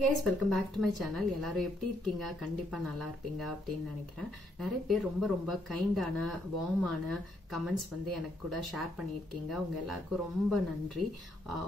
Guys welcome back to my channel எல்லாரும் எப்படி இருக்கீங்க? கண்டிப்பாக நல்லா இருப்பீங்க அப்படின்னு நினைக்கிறேன். நிறைய பேர் ரொம்ப ரொம்ப கைண்டான வார்மான கமெண்ட்ஸ் வந்து எனக்கு கூட ஷேர் பண்ணியிருக்கீங்க. உங்கள் எல்லாருக்கும் ரொம்ப நன்றி.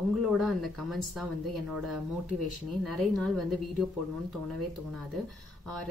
உங்களோட அந்த கமெண்ட்ஸ் தான் வந்து என்னோட மோட்டிவேஷனே நிறைய நாள் வந்து வீடியோ போடணும்னு தோணவே தோணாது.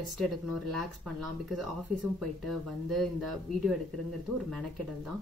ரெஸ்ட் எடுக்கணும் ரிலாக்ஸ் பண்ணலாம். பிகாஸ் ஆஃபீஸும் போயிட்டு வந்து இந்த வீடியோ எடுக்கிறதுங்கிறது ஒரு மெனக்கெடல் தான்.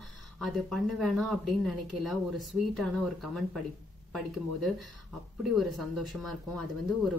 அது பண்ண வேணாம் அப்படின்னு நினைக்கல. ஒரு ஸ்வீட்டான ஒரு கமெண்ட் படி படிக்கும்போது அப்படி ஒரு சந்தோஷமா இருக்கும். அது வந்து ஒரு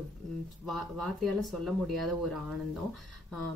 வா- வார்த்தையால சொல்ல முடியாத ஒரு ஆனந்தம்.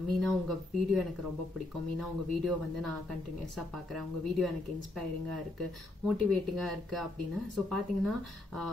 மீனா உங்க வீடியோ எனக்கு ரொம்ப பிடிக்கும். மீனா உங்க வீடியோ வந்து நான் கண்டினியூஸா பார்க்குறேன் உங்க வீடியோ எனக்கு இன்ஸ்பைரிங்கா இருக்கு மோட்டிவேட்டிங்கா இருக்கு அப்படின்னு. ஸோ பார்த்தீங்கன்னா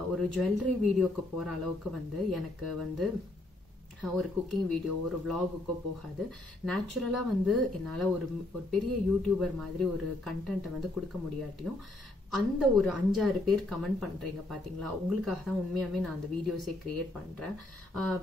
ஒரு ஜுவல்லரி வீடியோக்கு போற அளவுக்கு வந்து எனக்கு வந்து ஒரு குக்கிங் வீடியோ ஒரு vlog-க்கோ போகாது. நேச்சுரலாக வந்து என்னால் ஒரு ஒரு பெரிய யூடியூபர் மாதிரி ஒரு கண்டென்ட்டை வந்து கொடுக்க முடியாட்டியும் அந்த ஒரு அஞ்சாறு பேர் கமெண்ட் பண்ணுறீங்க பார்த்தீங்களா உங்களுக்காக தான் உண்மையாகவே நான் அந்த வீடியோஸே க்ரியேட் பண்ணுறேன்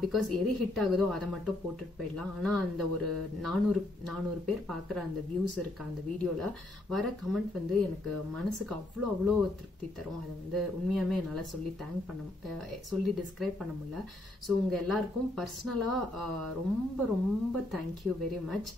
பிகாஸ் எது ஹிட் ஆகுதோ அதை மட்டும் போட்டுட்டு போயிடலாம். ஆனால் அந்த ஒரு நானூறு நானூறு பேர் பார்க்குற அந்த வியூஸ் இருக்க அந்த வீடியோவில் வர கமெண்ட் வந்து எனக்கு மனசுக்கு அவ்வளோ அவ்வளோ திருப்தி தரும். அதை வந்து உண்மையாகவே என்னால் சொல்லி தேங்க் பண்ண சொல்லி டிஸ்கிரைப் பண்ண முடியல. ஸோ உங்கள் எல்லாருக்கும் பர்சனலாக ரொம்ப ரொம்ப தேங்க்யூ வெரி மச்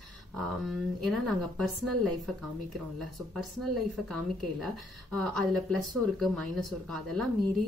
ஏன்னா நாங்கள் பர்சனல் லைஃப்பை காமிக்கிறோம்ல. ஸோ பர்சனல் லைஃப்பை காமிக்கையில் அதில் ப்ளஸ்ஸும் இருக்குது மைனஸும் இருக்குது அதெல்லாம் மீறி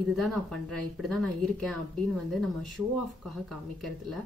இதுதான் நான் பண்ணுறேன் இப்படி தான் நான் இருக்கேன் அப்படின்னு வந்து நம்ம ஷோ ஆஃப்காக காமிக்கிறதுல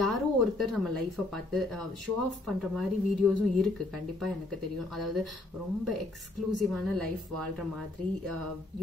யாரோ ஒருத்தர் நம்ம லைஃப்பை பார்த்து ஷோ ஆஃப் பண்ணுற மாதிரி வீடியோஸும் இருக்குது கண்டிப்பாக எனக்கு தெரியும். அதாவது ரொம்ப எக்ஸ்க்ளூசிவான லைஃப் வாழ்கிற மாதிரி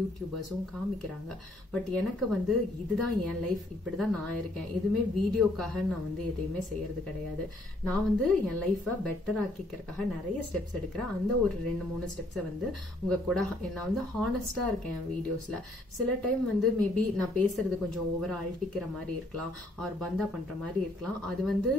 யூடியூபர்ஸும் காமிக்கிறாங்க. பட் எனக்கு வந்து இதுதான் என் லைஃப் இப்படி தான் நான் இருக்கேன். எதுவுமே வீடியோக்காக நான் வந்து எதையுமே செய்யறது கிடையாது. நான் வந்து என் லைஃப்பை பெட்டர் ஆக்கிக்கிறதுக்காக நிறைய ஸ்டெப்ஸ் எடுக்கிறேன். அந்த ஒரு ரெண்டு மூணு ஸ்டெப்ஸை வந்து உங்கள் கூட நான் வந்து ஹானஸ்டாக இருக்கேன் என் வீடியோஸ்ல சில டைம் வந்து மேபி நான் பேசுறது கொஞ்சம் ஓவரா அழட்டிக்கிற மாதிரி இருக்கலாம் ஆர் பந்தா பண்ற மாதிரி இருக்கலாம். அது வந்து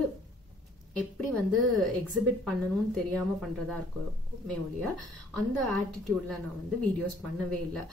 எப்படி வந்து எக்ஸிபிட் பண்ணணும்னு தெரியாமல் பண்ணுறதா இருக்குமே ஒழிய அந்த ஆட்டிடியூடில் நான் வந்து வீடியோஸ் பண்ணவே இல்லை.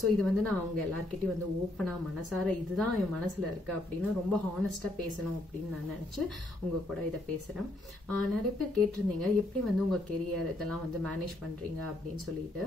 ஸோ இது வந்து நான் அவங்க எல்லார்கிட்டயும் வந்து ஓப்பனாக மனசார இதுதான் என் மனசில் இருக்குது அப்படின்னு ரொம்ப ஹானஸ்ட்டாக பேசணும் அப்படின்னு நான் நினச்சி உங்கள் கூட இதை பேசுகிறேன் நிறைய பேர் கேட்டிருந்தீங்க எப்படி வந்து உங்கள் கெரியர் இதெல்லாம் வந்து மேனேஜ் பண்ணுறீங்க அப்படின்னு சொல்லிட்டு.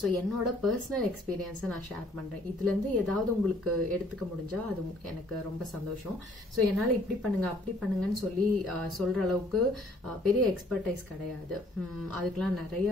ஸோ என்னோட பர்சனல் எக்ஸ்பீரியன்ஸை நான் ஷேர் பண்ணுறேன் இதுலேருந்து ஏதாவது உங்களுக்கு எடுத்துக்க முடிஞ்சால் அது எனக்கு ரொம்ப சந்தோஷம். ஸோ என்னால் இப்படி பண்ணுங்கள் அப்படி பண்ணுங்கன்னு சொல்லி சொல்கிற அளவுக்கு பெரிய எக்ஸ்பர்டைஸ் கிடையாது. அதுக்கெலாம் நிறைய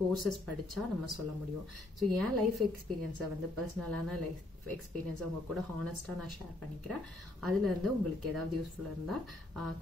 கோர்சஸ் படித்தா நம்ம சொல்ல முடியும். ஸோ என் லைஃப் எக்ஸ்பீரியன்ஸை வந்து பர்சனலான லைஃப் எக்ஸ்பீரியன்ஸை உங்கள் கூட ஹானஸ்ட்டாக நான் ஷேர் பண்ணிக்கிறேன். அதுலேருந்து உங்களுக்கு ஏதாவது யூஸ்ஃபுல்லாக இருந்தால்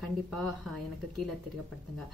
கண்டிப்பாக எனக்கு கீழே தெரியப்படுத்துங்க.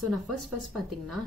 ஸோ நான் ஃபர்ஸ்ட் ஃபர்ஸ்ட் பார்த்தீங்கன்னா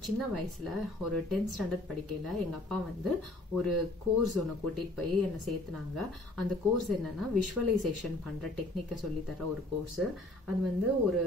சின்ன வயசில் ஒரு டென்த் ஸ்டாண்டர்ட் படிக்கையில் எங்கள் அப்பா வந்து ஒரு கோர்ஸ் ஒன்று கூட்டிகிட்டு போய் என்னை சேர்த்துனாங்க. அந்த கோர்ஸ் என்னன்னா விஷுவலைசேஷன் பண்ணுற டெக்னிக்கை சொல்லித்தர ஒரு கோர்ஸு அது வந்து ஒரு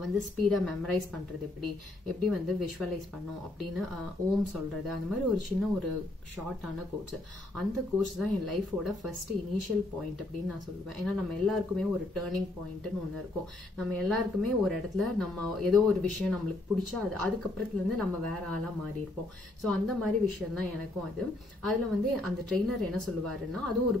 வந்து ஸ்பீடாக மெமரைஸ் பண்ணுறது எப்படி? எப்படி வந்து விஷுவலைஸ் பண்ணும் அப்படின்னு ஓம் சொல்கிறது அந்த மாதிரி ஒரு சின்ன ஒரு ஷார்ட்டான கோர்ஸ் அந்த கோர்ஸ் தான் என் லைஃபோட ஃபர்ஸ்ட் இனிஷியல் பாயிண்ட் அப்படின்னு நான் சொல்லுவேன். ஏன்னா நம்ம எல்லாருக்குமே ஒரு டேர்னிங் பாயிண்ட்டுன்னு ஒன்று இருக்கும். நம்ம எல்லாருக்குமே ஒரு இடத்துல நம்ம ஏதோ ஒரு விஷயம் நம்மளுக்கு பிடிச்சா அது அதுக்கப்புறத்துலேருந்து நம்ம வேற ஆளாக மாறி இருப்போம் ஸோ அந்த மாதிரி விஷயம் தான் எனக்கும் அது. அதில் வந்து அந்த ட்ரெயினர் என்ன சொல்லுவாருன்னா அதுவும் ஒரு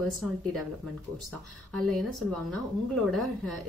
பர்சனாலிட்டி டெவலப்மெண்ட் கோர்ஸ் தான். அதில் என்ன சொல்லுவாங்கன்னா உங்களோட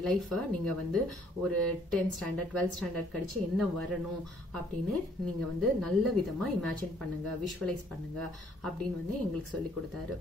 லைஃப்பை நீங்கள் வந்து ஒரு டென்த் ஸ்டாண்டர்ட் டுவெல்த் ஸ்டாண்டர்ட் கழிச்சு என்ன வரணும் அப்படின்னு நீங்கள் வந்து நல்ல விதமாக இமேஜின் பண்ணுங்க விஷுவலைஸ் பண்ணுங்க அப்படின்னு வந்து எங்களுக்கு சொல்லி கொடுத்தாரு.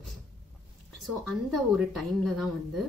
ஸோ அந்த ஒரு டைமில் தான் வந்து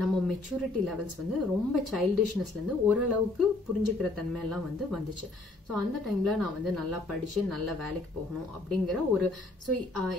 நம்ம மெச்சூரிட்டி லெவல்ஸ் வந்து ரொம்ப சைல்டிஷ்னஸ்லேருந்து ஓரளவுக்கு புரிஞ்சுக்கிற தன்மையெல்லாம் வந்து வந்துச்சு. ஸோ அந்த டைமில் நான் வந்து நல்லா படித்து நல்ல வேலைக்கு போகணும் அப்படிங்கிற ஒரு ஸோ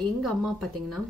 எங்கள் அம்மா பார்த்தீங்கன்னா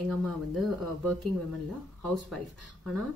எங்கள் அம்மா வந்து ஒர்க்கிங் விமனில் ஹவுஸ் ஒய்ஃப் ஆனால்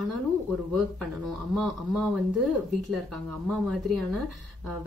ஆனாலும் ஒரு ஒர்க் பண்ணணும். அம்மா அம்மா வந்து வீட்டில் இருக்காங்க. அம்மா மாதிரியான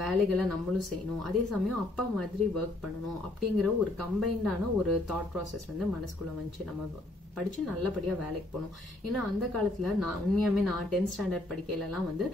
வேலைகளை நம்மளும் செய்யணும். அதே சமயம் அப்பா மாதிரி ஒர்க் பண்ணணும் அப்படிங்கிற ஒரு கம்பைண்டான ஒரு தாட் ப்ராசஸ் வந்து மனசுக்குள்ளே வந்துச்சு. நம்ம படிச்சு நல்லபடியாக வேலைக்கு போகணும். ஏன்னா அந்த காலத்தில் நான் உண்மையாமே நான் டென்த் ஸ்டாண்டர்ட் படிக்கையிலலாம் வந்து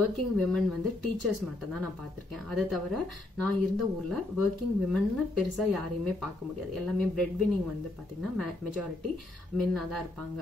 ஒர்க்கிங் விமன் வந்து டீச்சர்ஸ் மட்டும் தான் நான் பார்த்துருக்கேன். அதை தவிர நான் இருந்த ஊரில் ஒர்க்கிங் விமன்னு பெருசாக யாரையுமே பார்க்க முடியாது. எல்லாமே பிரெட் வின்னிங் வந்து பார்த்தீங்கன்னா மெஜாரிட்டி மென்னாக தான் இருப்பாங்க.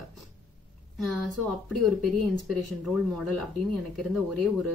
ஸோ அப்படி ஒரு பெரிய இன்ஸ்பிரேஷன் ரோல் மாடல் அப்படின்னு எனக்கு இருந்த ஒரே ஒரு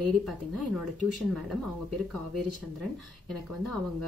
லேடி பார்த்தீங்கன்னா என்னோட டியூஷன் மேடம் அவங்க பேர் காவேரி சந்திரன். எனக்கு வந்து அவங்க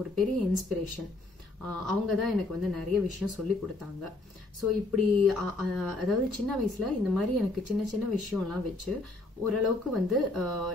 ஒரு பெரிய இன்ஸ்பிரேஷன் அவங்க தான் எனக்கு வந்து நிறைய விஷயம் சொல்லி கொடுத்தாங்க. ஸோ இப்படி அதாவது சின்ன வயசில் இந்த மாதிரி எனக்கு சின்ன சின்ன விஷயம்லாம் வச்சு ஓரளவுக்கு வந்து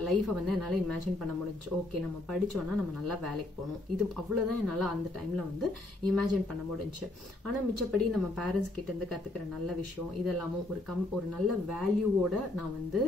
லைஃப்பை வந்து என்னால் இமேஜின் பண்ண முடிஞ்சு. ஓகே நம்ம படித்தோன்னா நம்ம நல்லா வேலைக்கு போகணும். இது அவ்வளோதான் என்னால் அந்த டைமில் வந்து இமேஜின் பண்ண முடிஞ்சு. ஆனால் மிச்சப்படி நம்ம பேரண்ட்ஸ் கிட்டேருந்து கற்றுக்கிற நல்ல விஷயம் இதெல்லாமும் ஒரு கம் ஒரு நல்ல வேல்யூவோட நான் வந்து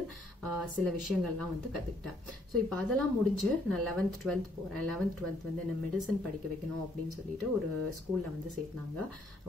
சில விஷயங்கள்லாம் வந்து கற்றுக்கிட்டேன் ஸோ இப்போ அதெல்லாம் முடிஞ்சு நான் லெவன்த் டுவெல்த் போகிறேன் லெவன்த் டுவெல்த் வந்து என்ன மெடிசன் படிக்க வைக்கணும் அப்படின்னு சொல்லிட்டு ஒரு ஸ்கூலில் வந்து சேர்த்தாங்க.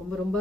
ரொம்ப ரொம்ப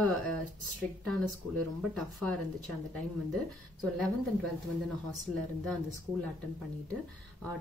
ஸ்ட்ரிக்டான ஸ்கூலு ரொம்ப டஃப்பாக இருந்துச்சு அந்த டைம் வந்து. ஸோ லெவன்த் அண்ட் டுவெல்த் வந்து நான் ஹாஸ்டலில் இருந்து அந்த ஸ்கூலில் அட்டன் பண்ணிவிட்டு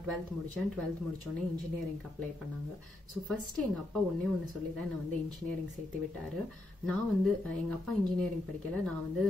டுவெல்த் முடித்தேன் டுவெல்த் முடித்தோடனே இன்ஜினியரிங்க்கு அப்ளை பண்ணாங்க. ஸோ ஃபஸ்ட்டு எங்கள் அப்பா ஒன்றே ஒன்று சொல்லி தான் என்னை வந்து இன்ஜினியரிங் சேர்த்து விட்டார். நான் வந்து எங்கள் அப்பா இன்ஜினியரிங் படிக்கலை. நான் வந்து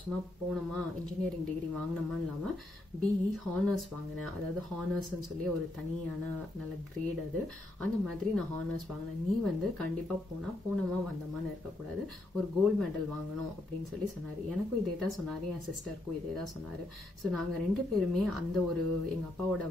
சும்மா போனோமா இன்ஜினியரிங் டிகிரி வாங்கினோமா இல்லாமல் பிஇ ஹானர்ஸ் வாங்கினேன். அதாவது ஹானர்ஸ்ன்னு சொல்லி ஒரு தனியான நல்ல கிரேட் அது. அந்த மாதிரி நான் ஹானர்ஸ் வாங்கினேன். நீ வந்து கண்டிப்பாக போனால் போனோமா வந்தோமான்னு இருக்கக்கூடாது. ஒரு கோல்டு மெடல் வாங்கணும் அப்படின்னு சொல்லி சொன்னார். எனக்கும் இதே தான் சொன்னார். என் சிஸ்டருக்கும் இதே தான் சொன்னார். ஸோ நாங்கள் ரெண்டு பேருமே அந்த ஒரு எங்கள் அப்பாவோட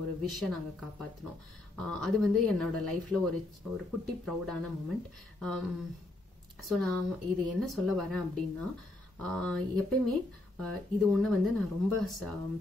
ஒரு விஷை நாங்கள் காப்பாற்றினோம் அது வந்து என்னோட லைஃப்பில் ஒரு ஒரு குட்டி ப்ரௌடான மூமெண்ட். ஸோ நான் இது என்ன சொல்ல வரேன் அப்படின்னா எப்பயுமே இது ஒன்று வந்து நான் ரொம்ப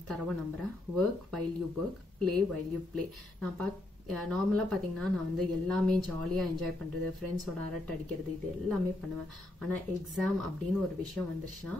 தரவை நம்புகிறேன் work while you work play while you play நான் பார்த்து நார்மலாக பார்த்தீங்கன்னா நான் வந்து எல்லாமே ஜாலியாக என்ஜாய் பண்ணுறது ஃப்ரெண்ட்ஸோட அரட்டை அடிக்கிறது இது எல்லாமே பண்ணுவேன். ஆனால் எக்ஸாம் அப்படின்னு ஒரு விஷயம் வந்துருச்சுன்னா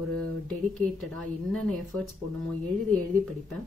ஒரு டெடிக்கேட்டடாக என்னென்ன எஃபர்ட்ஸ் போடணுமோ எழுதி எழுதி படிப்பேன்.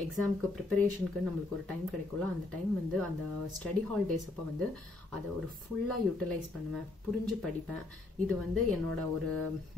எக்ஸாமுக்கு ப்ரிப்பரேஷனுக்கு நம்மளுக்கு ஒரு டைம் கிடைக்கும்ல அந்த டைம் வந்து அந்த ஸ்டடி ஹாலிடேஸ் அப்போ வந்து அதை ஒரு ஃபுல்லாக யூட்டிலைஸ் பண்ணுவேன் புரிஞ்சு படிப்பேன். இது வந்து என்னோட ஒரு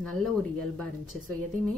நல்ல ஒரு இயல்பாக இருந்துச்சு. ஸோ எதையுமே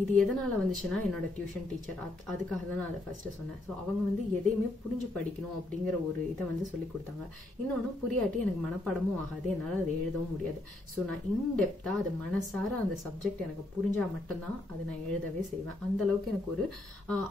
இது எதனால் வந்துச்சுன்னா என்னோட டியூஷன் டீச்சர் அத் அதுக்காக தான் நான் அதை ஃபஸ்ட்டு சொன்னேன். ஸோ அவங்க வந்து எதையுமே புரிஞ்சு படிக்கணும் அப்படிங்கிற ஒரு இதை வந்து சொல்லி கொடுத்தாங்க. இன்னொன்று புரியாட்டி எனக்கு மனப்பாடமும் ஆகாது. என்னால் அதை எழுதவும் முடியாது. ஸோ நான் இன்டெப்த்தாக அது மனசார அந்த சப்ஜெக்ட் எனக்கு புரிஞ்சால் மட்டும்தான் அதை நான் எழுதவே செய்வேன். அந்தளவுக்கு எனக்கு ஒரு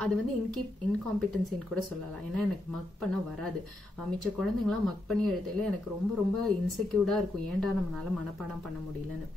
அது வந்து இன்கீப் இன்காம்பிட்டன்சின்னு கூட சொல்லலாம். ஏன்னா எனக்கு மக் பண்ண வராது. மிச்ச குழந்தைங்களாம் மக் பண்ணி எழுதையில எனக்கு ரொம்ப ரொம்ப இன்செக்யூர்டாக இருக்கும். ஏன்டா நம்மளால மனப்பாடம் பண்ண முடியலன்னு.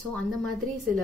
ஸோ அந்த மாதிரி சில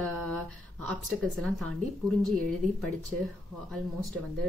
அப்டக்கல்ஸ் எல்லாம் தாண்டி புரிஞ்சு எழுதி படித்து ஆல்மோஸ்ட் வந்து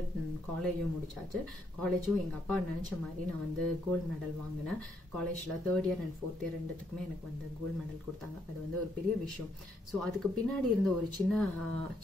காலேஜும் முடிச்சாச்சு. காலேஜும் எங்கள் அப்பா நினச்ச மாதிரி நான் வந்து கோல்டு மெடல் வாங்கினேன். காலேஜில் third year and fourth year ரெண்டுத்துக்குமே எனக்கு வந்து கோல்டு மெடல் கொடுத்தாங்க. அது வந்து ஒரு பெரிய விஷயம். ஸோ அதுக்கு பின்னாடி இருந்த ஒரு சின்ன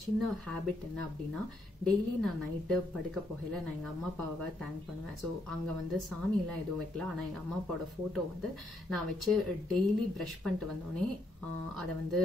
சின்ன ஹேபிட் என்ன அப்படின்னா டெய்லி நான் நைட்டு படுக்க போகையில் நான் எங்கள் அம்மா அப்பாவை தேங்க் பண்ணுவேன். ஸோ அங்கே வந்து சாமியெல்லாம் எதுவும் வைக்கல. ஆனால் எங்கள் அம்மா அப்பாவோட ஃபோட்டோ வந்து நான் வச்சு டெய்லி ப்ரஷ் பண்ணிட்டு வந்தோடனே அதை வந்து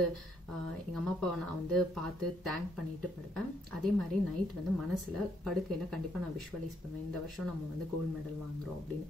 எங்கள் அம்மா அப்பாவை நான் வந்து பார்த்து தேங்க் பண்ணிட்டு படுப்பேன். அதே மாதிரி நைட் வந்து மனசில் படுக்கையில் கண்டிப்பாக நான் விஷுவலைஸ் பண்ணுவேன். இந்த வருஷம் நம்ம வந்து கோல்டு மெடல் வாங்குகிறோம் அப்படின்னு.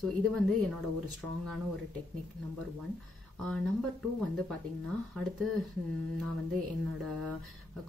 ஸோ இது வந்து என்னோட ஒரு ஸ்ட்ராங்கான ஒரு technique number one number two வந்து பார்த்திங்கன்னா அடுத்து நான் வந்து என்னோட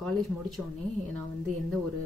காலேஜ் முடித்தோடனே நான் வந்து எந்த ஒரு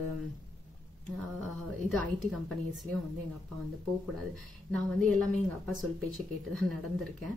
இது ஐடி கம்பெனிஸ்லேயும் வந்து எங்கள் அப்பா வந்து போகக்கூடாது. நான் வந்து எல்லாமே எங்கள் அப்பா சொல் பேச்சு கேட்டு தான் நடந்திருக்கேன்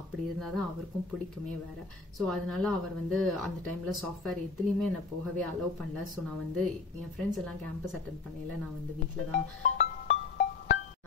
அப்படி இருந்தால் தான் அவருக்கும் பிடிக்குமே வேறு. ஸோ அதனால அவர் வந்து அந்த டைமில் சாஃப்ட்வேர் எதுலேயுமே என்னை போகவே அலோவ் பண்ணல. ஸோ நான் வந்து என் ஃப்ரெண்ட்ஸ் எல்லாம் கேம்பஸ் அட்டன் பண்ணையில் நான் வந்து வீட்டில் தான்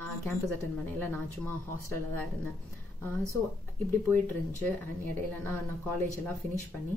நான் கேம்பஸ் அட்டன் பண்ணையில் நான் சும்மா ஹாஸ்டலில் தான் இருந்தேன். ஸோ இப்படி போயிட்டு இருந்துச்சு அண்ட் இடையில நான் நான் காலேஜ் எல்லாம் ஃபினிஷ் பண்ணி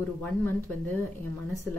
ஒரு ஒன் மந்த் வந்து என் மனசில்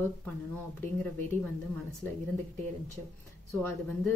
ஒர்க் பண்ணணும் அப்படிங்கிற வெறி வந்து மனசில் இருந்துக்கிட்டே இருந்துச்சு. ஸோ அது வந்து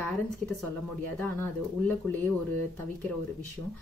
பேரண்ட்ஸ் கிட்ட சொல்ல முடியாது. ஆனால் அது உள்ளக்குள்ளேயே ஒரு தவிக்கிற ஒரு விஷயம்.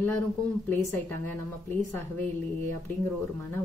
எல்லாருக்கும் பிளேஸ் ஆயிட்டாங்க. நம்ம பிளேஸ் ஆகவே இல்லையே அப்படிங்கிற ஒரு மன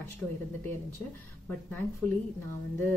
கஷ்டம் இருந்துகிட்டே இருந்துச்சு. பட் தேங்க்ஃபுல்லி நான் வந்து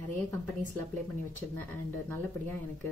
நிறைய கம்பெனிஸில் அப்ளை பண்ணி வச்சுருந்தேன். அண்ட் நல்லபடியாக எனக்கு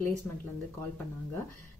பிளேஸ்மெண்ட்லேருந்து கால் பண்ணாங்க.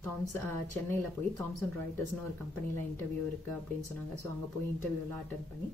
தாம்ஸ் uh, சென்னையில் போய் தாம்சன் ராய்டர்ஸ்னு ஒரு கம்பெனியில் இன்டர்வியூ இருக்குது அப்படின்னு சொன்னாங்க. ஸோ அங்கே போய் இன்டர்வியூலாம் அட்டன் பண்ணி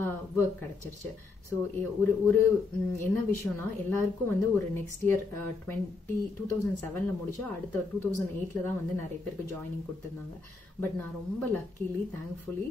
uh, ஒர்க் கிடச்சிருச்சு. ஸோ ஒரு ஒரு என்ன விஷயம்னா எல்லாருக்கும் வந்து ஒரு next year twenty two thousand செவனில் முடிச்சா அடுத்த டூ தௌசண்ட் எயிட்டில் தான் வந்து நிறைய பேருக்கு ஜாயினிங் கொடுத்துருந்தாங்க. பட் நான் ரொம்ப லக்கிலி தேங்க்ஃபுல்லி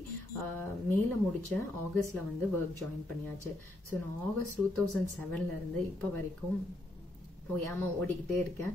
மேலே முடித்தேன் ஆகஸ்டில் வந்து ஒர்க் ஜாயின் பண்ணியாச்சு. ஸோ நான் ஆகஸ்ட் டூ தௌசண்ட் செவன்லேருந்து இப்போ வரைக்கும் ஓயாமல் ஓடிக்கிட்டே இருக்கேன்.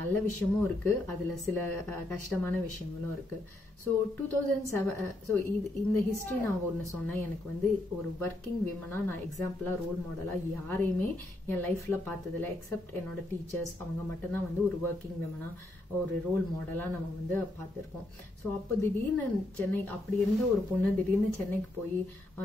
நல்ல விஷயமும் இருக்குது அதில் சில கஷ்டமான விஷயங்களும் இருக்குது so two thousand seven so இது இந்த ஹிஸ்ட்ரி நான் ஒன்று சொன்னேன். எனக்கு வந்து ஒரு ஒர்க்கிங் விமனாக நான் எக்ஸாம்பிளாக ரோல் மாடலாக யாரையுமே என் லைஃப்பில் பார்த்ததில்ல எக்ஸப்ட் என்னோட டீச்சர்ஸ் அவங்க மட்டும்தான் வந்து ஒரு ஒர்க்கிங் விமனாக ஒரு ரோல் மாடலாக நம்ம வந்து பார்த்துருக்கோம். ஸோ அப்போ திடீர்னு சென்னை அப்படி இருந்த ஒரு பொண்ணு திடீர்னு சென்னைக்கு போய்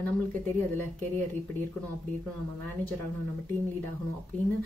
நம்மளுக்கு தெரியாதுல்ல கெரியர் இப்படி இருக்கணும் அப்படி இருக்கணும் நம்ம மேனேஜர் ஆகணும் நம்ம டீம் லீட் ஆகணும் அப்படின்னு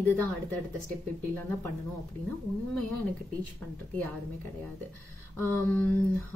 இதுதான் அடுத்தடுத்த ஸ்டெப் இப்படிலாம் தான் பண்ணணும் அப்படின்னா உண்மையாக எனக்கு டீச் பண்ணுறதுக்கு யாருமே கிடையாது.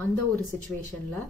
அந்த ஒரு சுச்சுவேஷனில்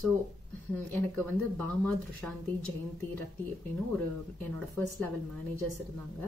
ஸோ எனக்கு வந்து பாமா துஷாந்தி ஜெயந்தி ரத்தி அப்படின்னு ஒரு என்னோட ஃபர்ஸ்ட் லெவல் மேனேஜர்ஸ் இருந்தாங்க.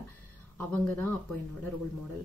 அவங்க தான் அப்போ என்னோட ரோல் மாடல்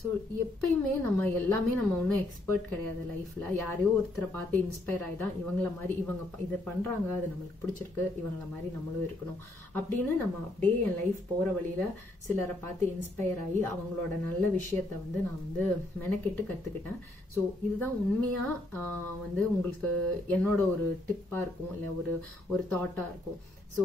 ஸோ எப்பயுமே நம்ம எல்லாமே நம்ம ஒன்றும் எக்ஸ்பர்ட் கிடையாது லைஃப்பில் யாரையோ ஒருத்தரை பார்த்து இன்ஸ்பயர் ஆகி தான் இவங்கள மாதிரி இவங்க இதை பண்ணுறாங்க அது நம்மளுக்கு பிடிச்சிருக்கு இவங்கள மாதிரி நம்மளும் இருக்கணும். அப்படின்னு நம்ம அப்படியே என் லைஃப் போகிற வழியில் சிலரை பார்த்து இன்ஸ்பயர் ஆகி அவங்களோட நல்ல விஷயத்த வந்து நான் வந்து மெனக்கெட்டு கற்றுக்கிட்டேன் ஸோ இதுதான் உண்மையாக வந்து உங்களுக்கு என்னோட ஒரு டிப்பாக இருக்கும் இல்லை ஒரு ஒரு தாட்டாக இருக்கும். ஸோ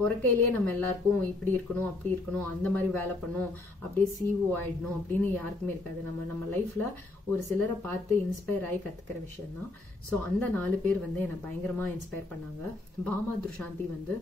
பிறக்கையிலேயே நம்ம எல்லாருக்கும் இப்படி இருக்கணும் அப்படி இருக்கணும் அந்த மாதிரி வேலை பண்ணும் அப்படியே சிஓ ஆயிடணும் அப்படின்னு யாருக்குமே இருக்காது. நம்ம நம்ம லைஃப்ல ஒரு சிலரை பார்த்து இன்ஸ்பயர் ஆகி கத்துக்கிற விஷயம் தான் ஸோ அந்த நாலு பேர் வந்து என்னை பயங்கரமா இன்ஸ்பயர் பண்ணாங்க. பாமா துஷாந்தி வந்து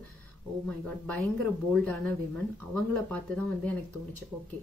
ஓ மை காட் பயங்கர போல்டான விமன் அவங்கள பார்த்து தான் வந்து எனக்கு தோணுச்சு. ஓகே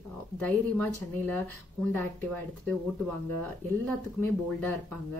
தைரியமாக சென்னையில் ஹோண்டா ஆக்டிவாக எடுத்துகிட்டு ஓட்டுவாங்க. எல்லாத்துக்குமே போல்டாக இருப்பாங்க.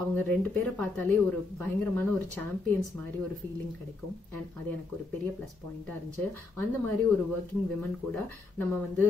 அவங்க ரெண்டு பேரை பார்த்தாலே ஒரு பயங்கரமான ஒரு சாம்பியன்ஸ் மாதிரி ஒரு ஃபீலிங் கிடைக்கும். அண்ட் அது எனக்கு ஒரு பெரிய ப்ளஸ் பாயிண்ட்டாக இருந்துச்சு. அந்த மாதிரி ஒரு ஒர்க்கிங் விமன் கூட நம்ம வந்து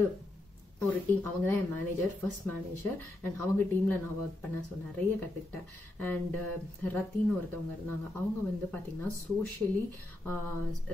ஒரு டீம் அவங்க தான் என் மேனேஜர் ஃபர்ஸ்ட் மேனேஜர் அண்ட் அவங்க டீமில் நான் ஒர்க் பண்ண ஸோ நிறைய கற்றுக்கிட்டேன் அண்ட் uh, ரத்தின்னு ஒருத்தவங்க இருந்தாங்க. அவங்க வந்து பார்த்திங்கன்னா சோஷியலி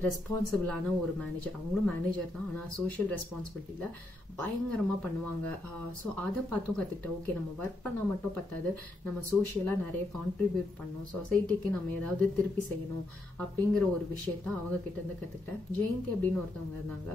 ரெஸ்பான்சிபிளான ஒரு மேனேஜர் அவங்களும் மேனேஜர் தான். ஆனால் சோஷியல் ரெஸ்பான்சிபிலிட்டியில் பயங்கரமாக பண்ணுவாங்க. Uh, ஸோ அதை பார்த்தும் கற்றுக்கிட்டேன் ஓகே நம்ம ஒர்க் பண்ணால் மட்டும் பத்தாது. நம்ம சோஷியலாக நிறைய கான்ட்ரிபியூட் பண்ணணும். சொசைட்டிக்கு நம்ம ஏதாவது திருப்பி செய்யணும் அப்படிங்கிற ஒரு விஷயத்த அவங்க கிட்டேருந்து கற்றுக்கிட்டேன் ஜெயந்தி அப்படின்னு ஒருத்தவங்க இருந்தாங்க.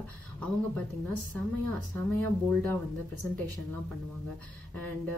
அவங்க பார்த்தீங்கன்னா செமையா செமையா போல்டாக வந்து ப்ரெசன்டேஷன்லாம் பண்ணுவாங்க. Um, அண்ட்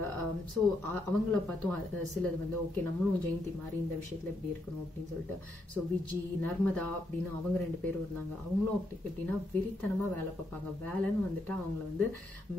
ஸோ அவங்கள பார்த்தும் சிலது வந்து ஓகே நம்மளும் ஜெயந்தி மாதிரி இந்த விஷயத்தில் இப்படி இருக்கணும் அப்படின்னு சொல்லிட்டு. ஸோ விஜி நர்மதா அப்படின்னு அவங்க ரெண்டு பேரும் இருந்தாங்க. அவங்களும் அப்படி எப்படின்னா வெறித்தனமாக வேலை பார்ப்பாங்க. வேலைன்னு வந்துட்டு அவங்கள வந்து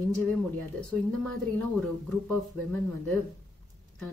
மிஞ்சவே முடியாது. ஸோ இந்த மாதிரிலாம் ஒரு குரூப் ஆஃப் விமன் வந்து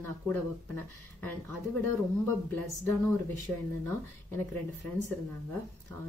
நான் கூட ஒர்க் பண்ணேன். அண்ட் அதை விட ரொம்ப பிளஸ்டான ஒரு விஷயம் என்னன்னா எனக்கு ரெண்டு ஃப்ரெண்ட்ஸ் இருந்தாங்க.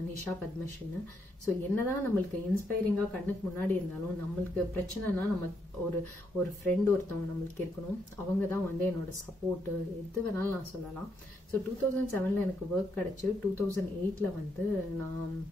நிஷா பத்மஸ்ரீன்னு ஸோ என்னதான் நம்மளுக்கு இன்ஸ்பைரிங்காக கண்ணுக்கு முன்னாடி இருந்தாலும் நம்மளுக்கு பிரச்சனைனா நம்ம ஒரு ஒரு ஃப்ரெண்ட் ஒருத்தவங்க நம்மளுக்கு இருக்கணும். அவங்க தான் வந்து என்னோட சப்போர்ட்டு எது வேணாலும் நான் சொல்லலாம். ஸோ டூ தௌசண்ட் செவனில் எனக்கு ஒர்க் கிடச்சி டூ தௌசண்ட் எயிட்டில் வந்து நான்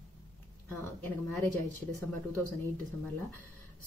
எனக்கு மேரேஜ் ஆயிடுச்சு டிசம்பர் டூ தௌசண்ட் எயிட் டிசம்பரில்.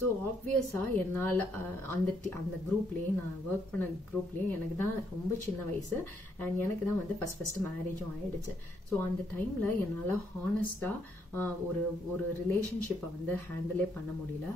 ஸோ ஆப்வியஸாக என்னால் அந்த டி- அந்த குரூப்லேயே நான் ஒர்க் பண்ண குரூப்லேயே எனக்கு தான் ரொம்ப சின்ன வயசு. அண்ட் எனக்கு தான் வந்து ஃபஸ்ட் ஃபஸ்ட்டு மேரேஜும் ஆயிடுச்சு. ஸோ அந்த டைமில் என்னால் ஹானஸ்டாக ஒரு ஒரு ரிலேஷன்ஷிப்பை வந்து ஹேண்டிலே பண்ண முடியல.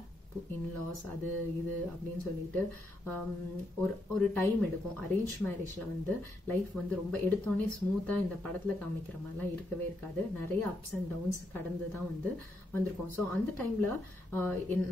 இன்லாஸ் அது இது அப்படின்னு சொல்லிட்டு ஒரு ஒரு டைம் எடுக்கும். அரேஞ்ச் மேரேஜில் வந்து லைஃப் வந்து ரொம்ப எடுத்தோடனே ஸ்மூத்தாக இந்த படத்தில் காமிக்கிற மாதிரிலாம் இருக்கவே இருக்காது. நிறைய அப்ஸ் அண்ட் டவுன்ஸ் கடந்து தான் வந்து வந்திருக்கோம். ஸோ அந்த டைமில்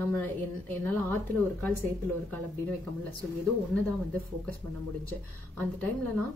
நம்ம என் என்னால் ஆற்றுல ஒரு கால் சேத்துல ஒரு கால் அப்படின்னு வைக்க முடியல. ஸோ ஏதோ ஒன்று தான் வந்து ஃபோக்கஸ் பண்ண முடிஞ்சு. அந்த டைம்லலாம்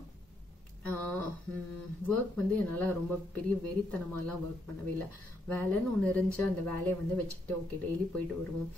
ஒர்க் வந்து என்னால் ரொம்ப பெரிய வெறித்தனமாலாம் ஒர்க் பண்ணவே இல்லை. வேலைன்னு ஒன்று இருந்துச்சு அந்த வேலையை வந்து வச்சுக்கிட்டு ஓகே டெய்லி போயிட்டு வருவோம்.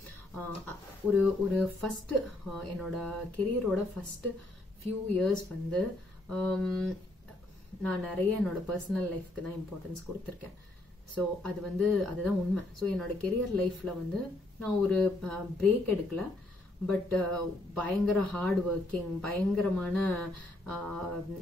ஒரு ஒரு ஃபஸ்ட்டு என்னோட கெரியரோட ஃபஸ்ட்டு ஃபியூ இயர்ஸ் வந்து நான் நிறைய என்னோட பர்சனல் லைஃப்க்கு தான் இம்பார்ட்டன்ஸ் கொடுத்துருக்கேன். ஸோ அது வந்து அதுதான் உண்மை. ஸோ என்னோட கெரியர் லைஃப்பில் வந்து நான் ஒரு பிரேக் எடுக்கல. பட் uh, பயங்கர ஹார்ட் ஒர்க்கிங் பயங்கரமான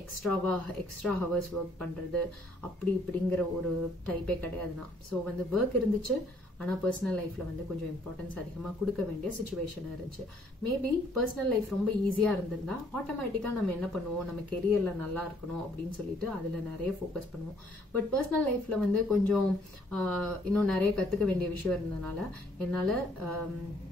எக்ஸ்ட்ராவா எக்ஸ்ட்ரா ஹவர்ஸ் ஒர்க் பண்ணுறது அப்படி இப்படிங்கிற ஒரு டைப்பே கிடையாது நான். ஸோ வந்து ஒர்க் இருந்துச்சு ஆனால் பர்சனல் லைஃப்பில் வந்து கொஞ்சம் இம்பார்ட்டன்ஸ் அதிகமாக கொடுக்க வேண்டிய சுச்சுவேஷன் இருந்துச்சு. மேபி பர்சனல் லைஃப் ரொம்ப ஈஸியாக இருந்திருந்தா ஆட்டோமேட்டிக்காக நம்ம என்ன பண்ணுவோம்? நம்ம கெரியரில் நல்லா இருக்கணும் அப்படின்னு சொல்லிட்டு அதில் நிறைய ஃபோக்கஸ் பண்ணுவோம். பட் பர்சனல் லைஃப்பில் வந்து கொஞ்சம் uh, இன்னும் நிறைய கற்றுக்க வேண்டிய விஷயம் இருந்ததுனால என்னால் um,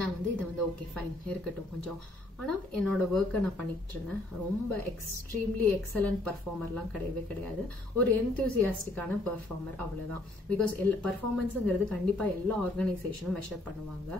நான் வந்து இதை வந்து ஓகே ஃபைன் இருக்கட்டும் கொஞ்சம். ஆனால் என்னோட ஒர்க்கை நான் பண்ணிக்கிட்டு இருந்தேன் ரொம்ப எக்ஸ்ட்ரீம்லி எக்ஸலண்ட் பர்ஃபார்மர்லாம் கிடையவே கிடையாது. ஒரு என்தூசியாஸ்டிக்கான பர்ஃபார்மர் அவ்வளோதான் பிகாஸ் எல் பர்ஃபார்மன்ஸுங்கிறது கண்டிப்பாக எல்லா ஆர்கனைசேஷனும் மெஷர் பண்ணுவாங்க.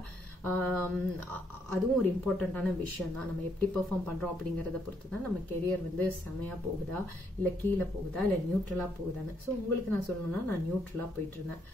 அதுவும் ஒரு இம்பார்ட்டண்ட்டான விஷயம் தான். நம்ம எப்படி பெர்ஃபார்ம் பண்ணுறோம் அப்படிங்கிறத பொறுத்து தான் நம்ம கெரியர் வந்து செமையாக போகுதா? இல்லை கீழே போகுதா? இல்லை நியூட்ரலாக போகுதான்னு. ஸோ உங்களுக்கு நான் சொல்லணும்னா நான் நியூட்ரலாக போயிட்டு இருந்தேன்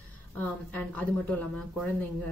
Um, அண்ட் அது மட்டும் இல்லாமல் குழந்தைங்க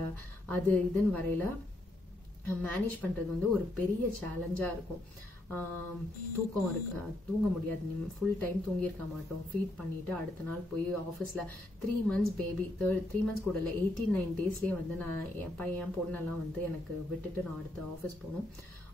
அது இதுன்னு வரையில மேனேஜ் பண்ணுறது வந்து ஒரு பெரிய சேலஞ்சாக இருக்கும். Um, தூக்கம் இருக்கு தூங்க முடியாது. நிம் ஃபுல் டைம் தூங்கியிருக்க மாட்டோம். ஃபீட் பண்ணிவிட்டு அடுத்த நாள் போய் ஆஃபீஸில் three months baby third three months கூட இல்லை எயிட்டீன் நைன் டேஸ்லேயே வந்து நான் என் பையன் பொண்ணெல்லாம் வந்து எனக்கு விட்டுட்டு நான் அடுத்த ஆஃபீஸ் போகணும்.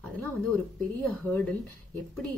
அதெல்லாம் வந்து ஒரு பெரிய ஹேர்டில் எப்படி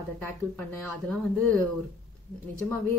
அதை டேக்கிள் பண்ணேன் அதெல்லாம் வந்து ஒரு நிஜமாகவே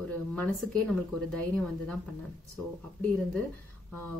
ஒரு மனசுக்கே நம்மளுக்கு ஒரு தைரியம் வந்து தான் பண்ணேன் ஸோ அப்படி இருந்து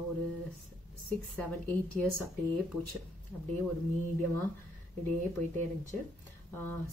ஒரு சிக்ஸ் செவன் எயிட் இயர்ஸ் அப்படியே போச்சு. அப்படியே ஒரு மீடியமாக இப்படியே போயிட்டே இருந்துச்சு.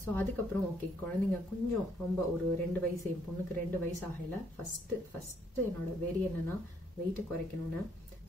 ஸோ அதுக்கப்புறம் ஓகே குழந்தைங்க கொஞ்சம் ரொம்ப ஒரு ரெண்டு வயசு என் பொண்ணுக்கு ரெண்டு வயசு ஆகல. ஃபஸ்ட்டு ஃபஸ்ட்டு என்னோட வெறி என்னென்னா வெயிட்டை குறைக்கணும்னு.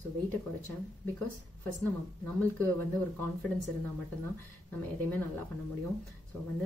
ஸோ வெயிட்டை குறைச்சேன். பிகாஸ் ஃபஸ்ட் நம்ம நம்மளுக்கு வந்து ஒரு கான்ஃபிடென்ஸ் இருந்தால் மட்டும்தான் நம்ம எதையுமே நல்லா பண்ண முடியும். ஸோ வந்து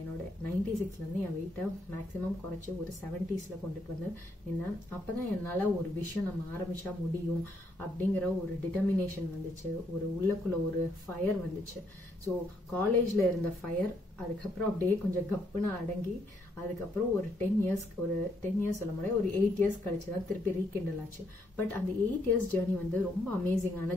என்னோட நைன்டி சிக்ஸ்லேருந்து என் வெயிட்டை மேக்ஸிமம் குறைச்சி ஒரு செவன்ட்டீஸில் கொண்டுட்டு வந்து நின்னேன். அப்போ தான் என்னால் ஒரு விஷயம் நம்ம ஆரம்பித்தா முடியும். அப்படிங்கிற ஒரு டிட்டர்மினேஷன் வந்துச்சு ஒரு உள்ளக்குள்ள ஒரு ஃபயர் வந்துச்சு. ஸோ காலேஜில் இருந்த ஃபயர் அதுக்கப்புறம் அப்படியே கொஞ்சம் கப்புன்னு அடங்கி அதுக்கப்புறம் ஒரு டென் இயர்ஸ் ஒரு டென் இயர்ஸ் சொல்ல முடியாது ஒரு எயிட் இயர்ஸ் கழிச்சு தான் திருப்பி ரீகிண்டல் ஆச்சு. பட் அந்த எயிட் இயர்ஸ் ஜேர்னி வந்து ரொம்ப அமேசிங்கான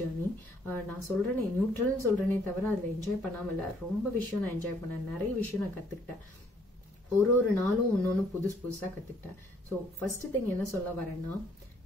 ஜேர்னி நான் சொல்கிறேனே நியூட்ரல்னு சொல்கிறேனே தவிர அதில் என்ஜாய் பண்ணாமல் இல்லை ரொம்ப விஷயம் நான் என்ஜாய் பண்ணேன். நிறைய விஷயம் நான் கற்றுக்கிட்டேன் ஒரு ஒரு நாளும் ஒன்று ஒன்று புதுசு புதுசாக கற்றுக்கிட்டேன் ஸோ ஃபஸ்ட்டு திங் என்ன சொல்ல வரேன்னா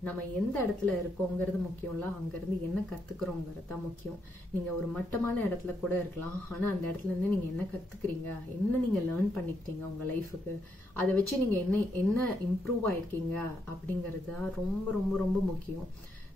நம்ம எந்த இடத்துல இருக்கோங்கிறது முக்கியம் இல்லை அங்கேருந்து என்ன கற்றுக்குறோங்கிறது தான் முக்கியம். நீங்கள் ஒரு மட்டமான இடத்துல கூட இருக்கலாம் ஆனால் அந்த இடத்துலேருந்து நீங்கள் என்ன கற்றுக்குறீங்க என்ன நீங்கள் லேர்ன் பண்ணிக்கிட்டீங்க உங்கள் லைஃபுக்கு அதை வச்சு நீங்கள் என்ன என்ன இம்ப்ரூவ் ஆயிருக்கீங்க அப்படிங்கிறது தான் ரொம்ப ரொம்ப ரொம்ப முக்கியம்.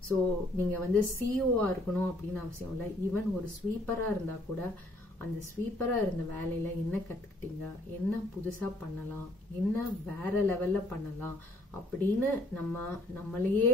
ஸோ நீங்கள் வந்து சிஓவாக இருக்கணும் அப்படின்னு அவசியம் இல்லை. ஈவன் ஒரு ஸ்வீப்பராக இருந்தால் கூட அந்த ஸ்வீப்பராக இருந்த வேலையில் என்ன கற்றுக்கிட்டீங்க என்ன புதுசாக பண்ணலாம் என்ன வேற லெவலில் பண்ணலாம் அப்படின்னு நம்ம நம்மளையே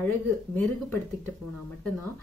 அழகு மெருகுபடுத்திக்கிட்டு போனால் மட்டும்தான்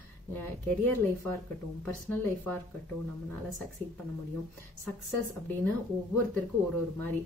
கெரியர் லைஃபாக இருக்கட்டும் பர்சனல் லைஃபாக இருக்கட்டும் நம்மளால சக்சீட் பண்ண முடியும். சக்ஸஸ் அப்படின்னு ஒவ்வொருத்தருக்கும் ஒரு ஒரு மாதிரி.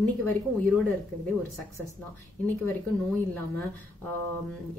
இன்னைக்கு வரைக்கும் உயிரோட இருக்கிறதே ஒரு சக்ஸஸ் தான். இன்னைக்கு வரைக்கும் நோய் இல்லாமல்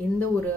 எந்த ஒரு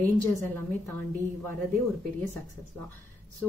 டேஞ்சர்ஸ் எல்லாமே தாண்டி வரதே ஒரு பெரிய சக்ஸஸ் தான். ஸோ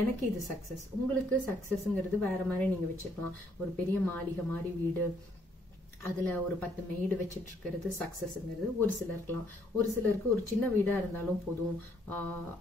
எனக்கு இது சக்ஸஸ் உங்களுக்கு சக்ஸஸ்ங்கிறது வேற மாதிரி நீங்கள் வச்சுக்கலாம். ஒரு பெரிய மாளிகை மாதிரி வீடு அதில் ஒரு பத்து மெய்டு வச்சுட்டு இருக்கிறது சக்ஸஸ்ங்கிறது ஒரு சிலருக்குலாம். ஒரு சிலருக்கு ஒரு சின்ன வீடாக இருந்தாலும் போதும்.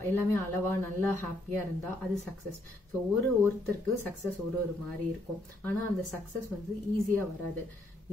எல்லாமே அளவாக நல்லா ஹாப்பியாக இருந்தால் அது சக்ஸஸ் ஸோ ஒரு ஒருத்தருக்கு சக்ஸஸ் ஒரு ஒரு மாதிரி இருக்கும். ஆனால் அந்த சக்ஸஸ் வந்து ஈஸியாக வராது.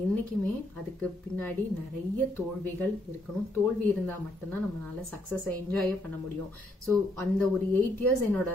என்றைக்குமே அதுக்கு பின்னாடி நிறைய தோல்விகள் இருக்கணும். தோல்வி இருந்தால் மட்டும்தான் நம்மளால சக்ஸஸை என்ஜாயே பண்ண முடியும். ஸோ அந்த ஒரு எயிட் இயர்ஸ் என்னோட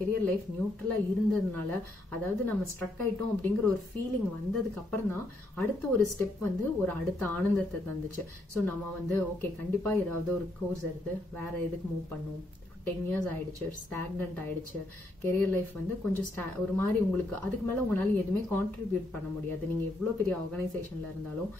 கெரியர் லைஃப் நியூட்ரலாக இருந்ததுனால அதாவது நம்ம ஸ்ட்ரக் ஆயிட்டோம் அப்படிங்கிற ஒரு ஃபீலிங் வந்ததுக்கு அப்புறம் தான் அடுத்த ஒரு ஸ்டெப் வந்து ஒரு அடுத்த ஆனந்தத்தை தந்துச்சு. ஸோ நம்ம வந்து ஓகே கண்டிப்பாக ஏதாவது ஒரு கோர்ஸ் எடுத்து வேற எதுக்கு மூவ் பண்ணும்? டென் இயர்ஸ் ஆயிடுச்சு ஸ்டாக்னன்ட் ஆயிடுச்சு. கெரியர் லைஃப் வந்து கொஞ்சம் ஸ்டா ஒரு மாதிரி உங்களுக்கு அதுக்கு மேலே உங்களால் எதுவுமே கான்ட்ரிபியூட் பண்ண முடியாது. நீங்கள் எவ்வளோ பெரிய ஆர்கனைசேஷனில் இருந்தாலும்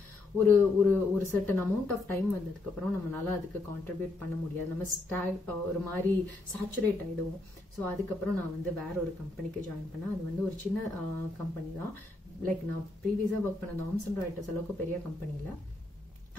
ஒரு ஒரு ஒரு சர்டன் அமௌண்ட் ஆஃப் டைம் வந்ததுக்கப்புறம் நம்மளால அதுக்கு கான்ட்ரிபியூட் பண்ண முடியாது. நம்ம ஸ்டாக் ஒரு மாதிரி சேச்சுரேட் ஆகிடுவோம் ஸோ அதுக்கப்புறம் நான் வந்து வேற ஒரு கம்பெனிக்கு ஜாயின் பண்ணேன். அது வந்து ஒரு சின்ன கம்பெனி தான். லைக் நான் ப்ரீவியஸாக ஒர்க் பண்ண தாம்சன் ராய்டர்ஸ் அளவுக்கு பெரிய கம்பெனியில்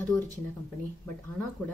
அது ஒரு சின்ன கம்பெனி பட் ஆனால் கூட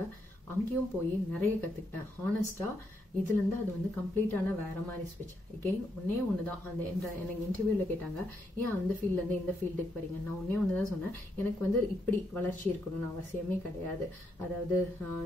அங்கேயும் போய் நிறைய கற்றுக்கிட்டேன் ஹானஸ்ட்டாக இதுலேருந்து அது வந்து கம்ப்ளீட்டான வேற மாதிரி ஸ்விட்ச் எகெயின் ஒன்னே ஒன்று தான் அந்த என்ற- எனக்கு இன்டர்வியூவில் கேட்டாங்க ஏன் அந்த ஃபீல்ட்லேருந்து இந்த ஃபீல்டுக்கு வரீங்க? நான் ஒன்னே ஒன்று தான் சொன்னேன். எனக்கு வந்து இப்படி வளர்ச்சி இருக்கணும்னு அவசியமே கிடையாது. அதாவது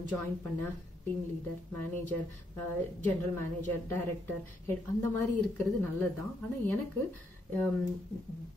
ஜாயின் பண்ண team leader manager general manager director head அந்த மாதிரி இருக்கிறது நல்லது தான் ஆனால் எனக்கு Um,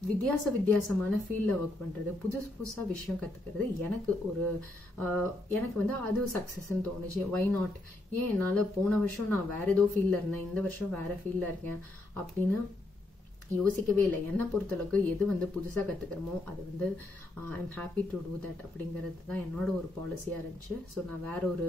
வித்தியாச வித்தியாசமான ஃபீல்டில் ஒர்க் பண்ணுறது புதுசு புதுசாக விஷயம் கற்றுக்கிறது எனக்கு ஒரு uh, எனக்கு வந்து அது சக்ஸஸ்ன்னு தோணுச்சு. வை நாட் ஏன் என்னால் போன வருஷம் நான் வேறு ஏதோ ஃபீல்டில் இருந்தேன் இந்த வருஷம் வேறு ஃபீல்டில் இருக்கேன் அப்படின்னு யோசிக்கவே இல்லை. என்னை பொறுத்தளவுக்கு எது வந்து புதுசாக கற்றுக்கிறோமோ அது வந்து I am happy to do that அப்படிங்கிறது தான் என்னோட ஒரு பாலிசியாக இருந்துச்சு. ஸோ நான் வேற ஒரு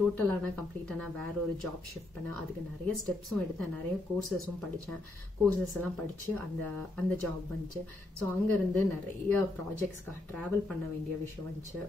டோட்டலான கம்ப்ளீட்டான வேற ஒரு ஜாப் ஷிஃப்ட் பண்ணேன் அதுக்கு நிறைய ஸ்டெப்ஸும் எடுத்தேன். நிறைய கோர்சஸும் படித்தேன் கோர்சஸ் எல்லாம் படித்து அந்த அந்த ஜாப் வந்துச்சு. ஸோ அங்கேருந்து நிறைய ப்ராஜெக்ட்ஸ்க்காக ட்ராவல் பண்ண வேண்டிய விஷயம் வந்துச்சு.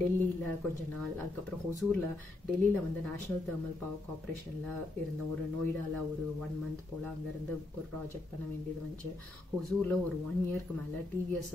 டெல்லியில் கொஞ்ச நாள் அதுக்கப்புறம் ஹொசூரில் டெல்லியில் வந்து நேஷனல் தெர்மல் பவர் கார்பரேஷனில் இருந்த ஒரு நொய்டாவில் ஒரு ஒன் மந்த் போல் அங்கேருந்து ஒரு ப்ராஜெக்ட் பண்ண வேண்டியது வந்துச்சு. ஹொசூரில் ஒரு ஒன் இயர்க்கு மேலே டிவிஎஸ்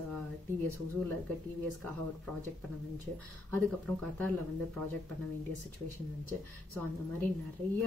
டிவிஎஸ் ஹொசூரில் இருக்க டிவிஎஸ்க்காக ஒரு ப்ராஜெக்ட் பண்ண வந்துச்சு. அதுக்கப்புறம் கத்தாரில் வந்து ப்ராஜெக்ட் பண்ண வேண்டிய சுச்சுவேஷன் வந்துச்சு. ஸோ அந்த மாதிரி நிறைய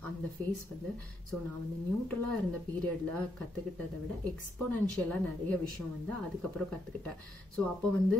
அந்த ஃபேஸ் வந்து ஸோ நான் வந்து நியூட்ரலாக இருந்த பீரியடில் கற்றுக்கிட்டதை விட எக்ஸ்போனன்ஷியலாக நிறைய விஷயம் வந்து அதுக்கப்புறம் கற்றுக்கிட்டேன் ஸோ அப்போ வந்து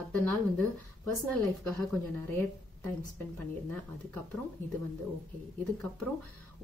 அத்தனை நாள் வந்து பர்சனல் லைஃப்காக கொஞ்சம் நிறைய டைம் ஸ்பெண்ட் பண்ணியிருந்தேன். அதுக்கப்புறம் இது வந்து ஓகே இதுக்கப்புறம்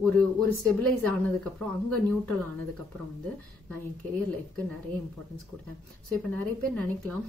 ஒரு ஒரு ஸ்டெபிலைஸ் ஆனதுக்கப்புறம் அங்கே நியூட்ரல் ஆனதுக்கப்புறம் வந்து நான் என் கெரியர் லைஃப்க்கு நிறைய இம்பார்ட்டன்ஸ் கொடுத்தேன். ஸோ இப்போ நிறைய பேர் நினைக்கலாம்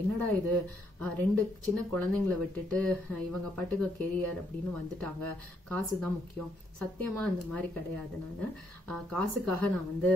என்னடா இது ரெண்டு சின்ன குழந்தைங்களை விட்டுட்டு இவங்க பாட்டுக்கு கெரியர் அப்படின்னு வந்துட்டாங்க. காசு தான் முக்கியம். சத்தியமாக அந்த மாதிரி கிடையாது நான். காசுக்காக நான் வந்து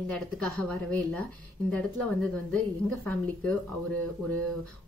இந்த இடத்துக்காக வரவே இல்லை. இந்த இடத்துல வந்தது வந்து எங்கள் ஃபேமிலிக்கு ஒரு ஒரு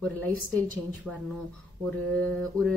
ஒரு லைஃப் ஸ்டைல் சேஞ்ச் வரணும். ஒரு ஒரு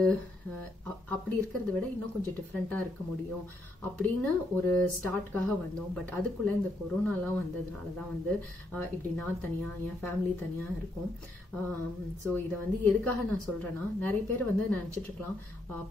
அப்படி இருக்கிறத விட இன்னும் கொஞ்சம் டிஃப்ரெண்ட்டாக இருக்க முடியும். அப்படின்னு ஒரு ஸ்டார்ட்காக வந்தோம். பட் அதுக்குள்ளே இந்த கொரோனாலாம் வந்ததுனால தான் வந்து இப்படி நான் தனியாக என் ஃபேமிலி தனியாக இருக்கும். ஸோ இதை வந்து எதுக்காக நான் சொல்கிறேன்னா நிறைய பேர் வந்து நினச்சிட்டு இருக்கலாம்.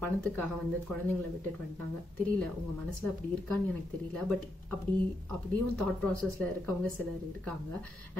பணத்துக்காக வந்து குழந்தைங்களை விட்டுட்டு வந்துட்டாங்க. தெரியல உங்கள் மனசில் அப்படி இருக்கான்னு எனக்கு தெரியல. பட் அப்படி அப்படியும் தாட் ப்ராசஸில் இருக்கவங்க சிலர் இருக்காங்க.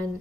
அண்ட்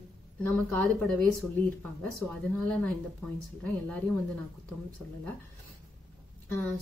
நம்ம காதுபடவே சொல்லியிருப்பாங்க. ஸோ அதனால நான் இந்த பாயிண்ட் சொல்கிறேன் எல்லாரையும் வந்து நான் குத்தம் சொல்லலை.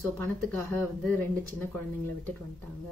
ஸோ பணத்துக்காக வந்து ரெண்டு சின்ன குழந்தைங்கள விட்டுட்டு வந்துட்டாங்க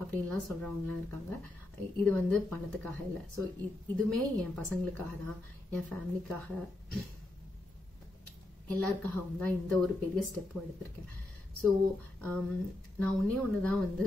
அப்படின்லாம் சொல்கிறவங்களாம் இருக்காங்க. இது வந்து பணத்துக்காக இல்லை. ஸோ இதுவுமே என் பசங்களுக்காக தான் என் ஃபேமிலிக்காக எல்லாருக்காகவும் தான் இந்த ஒரு பெரிய ஸ்டெப்பும் எடுத்திருக்கேன். ஸோ நான் ஒன்றே ஒன்று தான் வந்து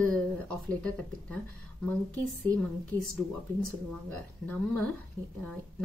ஆஃப் லேட்டாக கற்றுக்கிட்டேன் மங்கீஸ் சி மங்கீஸ் டூ அப்படின்னு சொல்லுவாங்க. நம்ம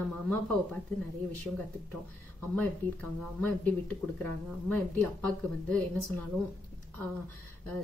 நம்ம அம்மா அப்பாவை பார்த்து நிறைய விஷயம் கற்றுக்கிட்டோம் அம்மா எப்படி இருக்காங்க? அம்மா எப்படி விட்டு கொடுக்குறாங்க? அம்மா எப்படி அப்பாவுக்கு வந்து என்ன சொன்னாலும்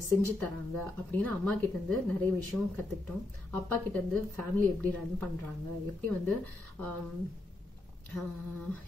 செஞ்சு தராங்க? அப்படின்னு அம்மா கிட்டேருந்து நிறைய விஷயம் கற்றுக்கிட்டோம் அப்பா கிட்டேருந்து ஃபேமிலி எப்படி ரன் பண்ணுறாங்க எப்படி வந்து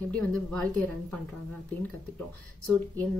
எப்படி வந்து வாழ்க்கையை ரன் பண்ணுறாங்க அப்படின்னு கற்றுக்கிட்டோம் ஸோ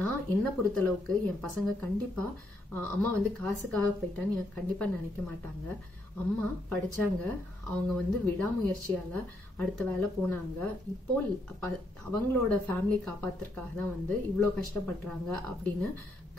நான் என்னை பொறுத்தளவுக்கு என் பசங்க கண்டிப்பாக அம்மா வந்து காசுக்காக போயிட்டான்னு கண்டிப்பாக நினைக்க மாட்டாங்க. அம்மா படித்தாங்க அவங்க வந்து விடாமுயற்சியால் அடுத்த வேலை போனாங்க. இப்போ அவங்களோட ஃபேமிலி காப்பாத்துறதுக்காக தான் வந்து இவ்வளோ கஷ்டப்படுறாங்க அப்படின்னு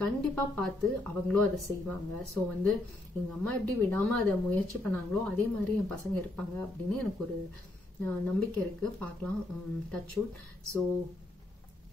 கண்டிப்பாக பார்த்து அவங்களும் அதை செய்வாங்க. ஸோ வந்து எங்கள் அம்மா எப்படி விடாமல் அதை முயற்சி பண்ணாங்களோ அதே மாதிரி என் பசங்க இருப்பாங்க அப்படின்னு எனக்கு ஒரு நம்பிக்கை இருக்குது பார்க்கலாம். டச்வுட் ஸோ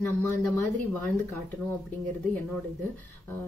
நம்ம அந்த மாதிரி வாழ்ந்து காட்டணும் அப்படிங்கிறது என்னோட இது.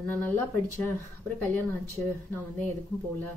நான் நல்லா படித்தேன் அப்புறம் கல்யாணம் ஆச்சு. நான் வந்து எதுக்கும் போகல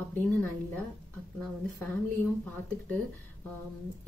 அப்படின்னு நான் இல்லை. நான் வந்து ஃபேமிலியும் பார்த்துக்கிட்டு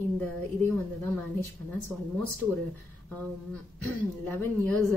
இந்த இதையும் வந்து தான் மேனேஜ் பண்ணேன். ஸோ ஆல்மோஸ்ட் ஒரு லெவன் இயர்ஸ்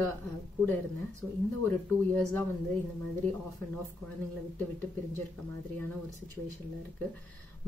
கூட இருந்தேன். ஸோ இந்த ஒரு டூ இயர்ஸ் தான் வந்து இந்த மாதிரி ஆஃப் அண்ட் ஆஃப் குழந்தைங்களை விட்டு விட்டு பிரிஞ்சிருக்க மாதிரியான ஒரு சுச்சுவேஷனில் இருக்குது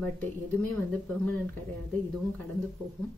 பட் எதுவுமே வந்து பெர்மனன்ட் கிடையாது. இதுவும் கடந்து போகும்.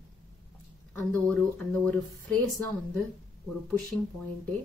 அந்த ஒரு அந்த ஒரு ஃப்ரேஸ் தான் வந்து ஒரு புஷ்ஷிங் பாயிண்ட்டே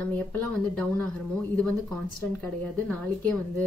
நம்ம எப்போல்லாம் வந்து டவுன் ஆகிறோமோ இது வந்து கான்ஸ்டன்ட் கிடையாது. நாளைக்கே வந்து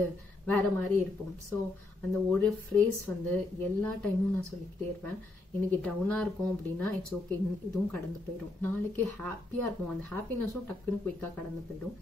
வேற மாதிரி இருப்போம் ஸோ அந்த ஒரு ஃப்ரேஸ் வந்து எல்லா டைமும் நான் சொல்லிக்கிட்டே இருப்பேன். இன்னைக்கு டவுனாக இருக்கும் அப்படின்னா இட்ஸ் ஓகே இதுவும் கடந்து போயிடும் நாளைக்கு ஹாப்பியாக இருக்கும். அந்த ஹாப்பினஸும் டக்குன்னு குயிக்காக கடந்து போயிடும்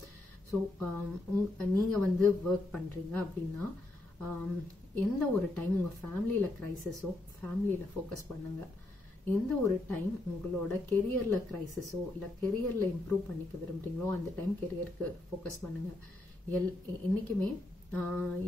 ஸோ um, நீங்கள் வந்து ஒர்க் பண்ணுறீங்க அப்படின்னா um, எந்த ஒரு டைம் உங்கள் ஃபேமிலியில் க்ரைசஸோ ஃபேமிலியில் ஃபோக்கஸ் பண்ணுங்கள் எந்த ஒரு டைம் உங்களோட கெரியரில் க்ரைசஸோ இல்லை கெரியரில் இம்ப்ரூவ் பண்ணிக்க விரும்புகிறீங்களோ அந்த டைம் கெரியருக்கு ஃபோக்கஸ் பண்ணுங்கள் எல் என்றைக்குமே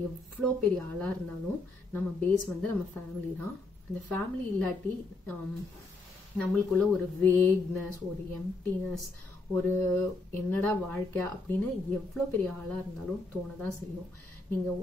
எவ்வளோ பெரிய ஆளாக இருந்தாலும் நம்ம பேஸ் வந்து நம்ம ஃபேமிலி தான். அந்த ஃபேமிலி இல்லாட்டி நம்மளுக்குள்ள ஒரு வேக்னஸ் ஒரு எம்டினஸ் ஒரு என்னடா வாழ்க்கை அப்படின்னு எவ்வளோ பெரிய ஆளாக இருந்தாலும் தோண தான் செய்யும் நீங்கள்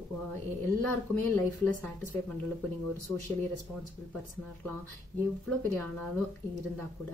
எல்லாருக்குமே லைஃப்பில் சாட்டிஸ்ஃபை பண்ணுற அளவுக்கு நீங்கள் ஒரு சோஷியலி ரெஸ்பான்சிபிள் பர்சனாக இருக்கலாம். எவ்வளோ பெரிய ஆனாலும் இருந்தால் கூட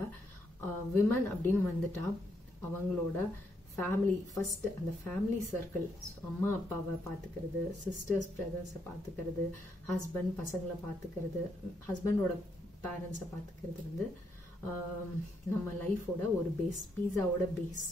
விமன் அப்படின்னு வந்துட்டா அவங்களோட ஃபேமிலி ஃபஸ்ட்டு அந்த ஃபேமிலி சர்க்கிள் அம்மா அப்பாவை பார்த்துக்கிறது சிஸ்டர்ஸ் பிரதர்ஸை பார்த்துக்கிறது ஹஸ்பண்ட் பசங்களை பார்த்துக்கிறது ஹஸ்பண்டோட பேரண்ட்ஸை பார்த்துக்கிறது வந்து நம்ம லைஃபோட ஒரு பேஸ் பீஸாவோட பேஸ்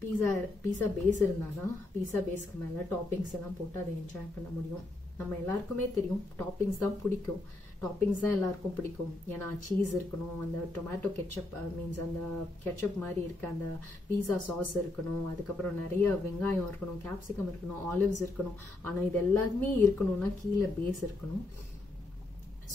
பீஸா பீஸா பேஸ் இருந்தால் தான் பீஸா பேஸ்க்கு மேலே டாப்பிங்ஸ் எல்லாம் போட்டு அதை என்ஜாய் பண்ண முடியும். நம்ம எல்லாருக்குமே தெரியும் டாப்பிங்ஸ் தான் பிடிக்கும். டாப்பிங்ஸ் தான் எல்லாருக்கும் பிடிக்கும். ஏன்னா சீஸ் இருக்கணும் அந்த டொமேட்டோ கெச்சப் மீன்ஸ் அந்த கெச்சப் மாதிரி இருக்க அந்த பீஸா சாஸ் இருக்கணும். அதுக்கப்புறம் நிறைய வெங்காயம் இருக்கணும் கேப்சிகம் இருக்கணும் ஆலிவ்ஸ் இருக்கணும். ஆனால் இது எல்லாருமே இருக்கணும்னா கீழே பேஸ் இருக்கணும்.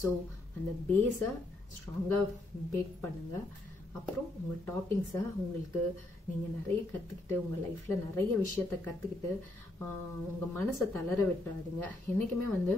ஸோ அந்த பேஸை ஸ்ட்ராங்காக பேக் பண்ணுங்கள் அப்புறம் உங்கள் டாப்பிங்ஸை உங்களுக்கு நீங்கள் நிறைய கற்றுக்கிட்டு உங்கள் லைஃப்பில் நிறைய விஷயத்த கற்றுக்கிட்டு உங்கள் மனசை தளர விட்டாதுங்க. என்றைக்குமே வந்து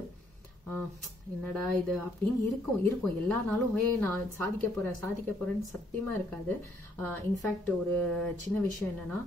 என்னடா இது? அப்படின்னு இருக்கும் இருக்கும். எல்லா நாளும் ஏ நான் சாதிக்க போகிறேன் சாதிக்க போகிறேன்னு சத்தியமாக இருக்காது. இன்ஃபேக்ட் ஒரு சின்ன விஷயம் என்னென்னா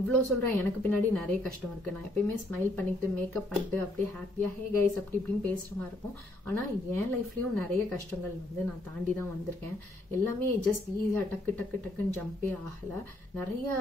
இவ்வளோ சொல்கிறேன் எனக்கு பின்னாடி நிறைய கஷ்டம் இருக்குது நான் எப்பயுமே ஸ்மைல் பண்ணிட்டு மேக்கப் பண்ணிட்டு அப்படியே ஹாப்பியாக ஹே கைஸ் அப்படி இப்படின்னு பேசுகிற மாதிரி இருக்கும். ஆனால் என் லைஃப்லேயும் நிறைய கஷ்டங்கள் வந்து நான் தாண்டி தான் வந்திருக்கேன். எல்லாமே ஜஸ்ட் ஈஸியாக டக்கு டக்கு டக்குன்னு ஜம்பே ஆகலை. நிறைய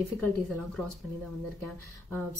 டிஃபிகல்ட்டிஸ் எல்லாம் க்ராஸ் பண்ணி தான் வந்திருக்கேன்.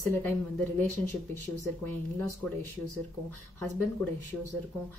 சில டைம் வந்து ரிலேஷன்ஷிப் இஷ்யூஸ் இருக்கும். என் இன்லாஸ் கூட இஷ்யூஸ் இருக்கும். ஹஸ்பண்ட் கூட இஷ்யூஸ் இருக்கும்.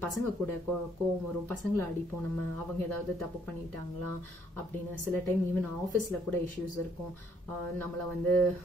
பசங்க கூட கோ- கோவம் வரும். பசங்களை அடிப்போம். நம்ம அவங்க ஏதாவது தப்பு பண்ணிட்டாங்களா? அப்படின்னு. சில டைம் ஈவன் ஆஃபீஸில் கூட இஷ்யூஸ் இருக்கும். நம்மளை வந்து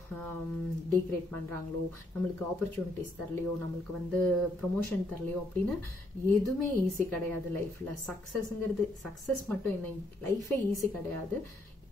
டீக்ரேட் பண்ணுறாங்களோ நம்மளுக்கு ஆப்பர்ச்சுனிட்டிஸ் தரலையோ? நம்மளுக்கு வந்து ப்ரொமோஷன் தரலையோ? அப்படின்னு எதுவுமே ஈஸி கிடையாது லைஃப்பில் சக்ஸஸ்ங்கிறது சக்ஸஸ் மட்டும் என்ன லைஃபே ஈஸி கிடையாது.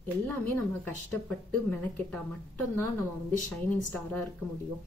எல்லாமே நம்ம கஷ்டப்பட்டு மெனக்கெட்டால் மட்டும்தான் நம்ம வந்து ஷைனிங் ஸ்டாராக இருக்க முடியும்.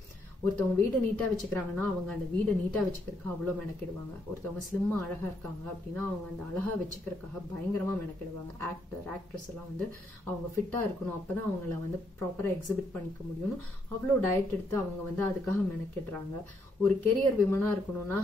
ஒருத்தவங்க வீடை நீட்டாக வச்சுக்கிறாங்கன்னா அவங்க அந்த வீடை நீட்டாக வச்சுக்கிறதுக்கு அவ்வளோ மெனக்கிடுவாங்க. ஒருத்தவங்க ஸ்லிம்மாக அழகாக இருக்காங்க அப்படின்னா அவங்க அந்த அழகாக வச்சுக்கிறதுக்காக பயங்கரமாக மெனக்கிடுவாங்க. ஆக்டர் ஆக்ட்ரஸ் எல்லாம் வந்து அவங்க ஃபிட்டாக இருக்கணும். அப்போ தான் அவங்கள வந்து ப்ராப்பராக எக்ஸிபிட் பண்ணிக்க முடியும்னு அவ்வளோ டயட் எடுத்து அவங்க வந்து அதுக்காக மெனக்கிடுறாங்க. ஒரு கெரியர் விமனாக இருக்கணும்னா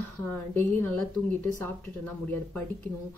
டெய்லி நல்லா தூங்கிட்டு சாப்பிட்டுட்டு இருந்தால் முடியாது. படிக்கணும்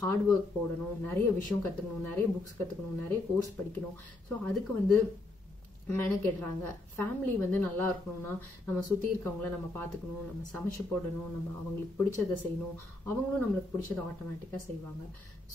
ஹார்ட் ஒர்க் போடணும் நிறைய விஷயம் கற்றுக்கணும் நிறைய புக்ஸ் கற்றுக்கணும் நிறைய கோர்ஸ் படிக்கணும். ஸோ அதுக்கு வந்து மெனக்கெடுறாங்க ஃபேமிலி வந்து நல்லா இருக்கணும்னா நம்ம சுற்றி இருக்கவங்கள நம்ம பார்த்துக்கணும் நம்ம சமைச்சு போடணும் நம்ம அவங்களுக்கு பிடிச்சதை செய்யணும். அவங்களும் நம்மளுக்கு பிடிச்சதை ஆட்டோமேட்டிக்காக செய்வாங்க.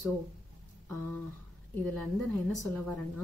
ஸோ இதுலேருந்து நான் என்ன சொல்ல வரேன்னா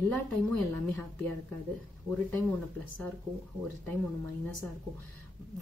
எல்லா டைமும் எல்லாமே ஹாப்பியாக இருக்காது. ஒரு டைம் ஒன்று ப்ளஸ்ஸாக இருக்கும் ஒரு டைம் ஒன்று மைனஸாக இருக்கும்.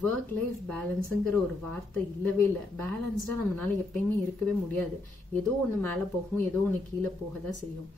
ஒர்க் லைஃப் பேலன்ஸுங்கிற ஒரு வார்த்தை இல்லவே இல்லை. பேலன்ஸ்டாக நம்மளால எப்பயுமே இருக்கவே முடியாது. ஏதோ ஒன்று மேலே போகும் ஏதோ ஒன்று கீழே போக தான் செய்யும்.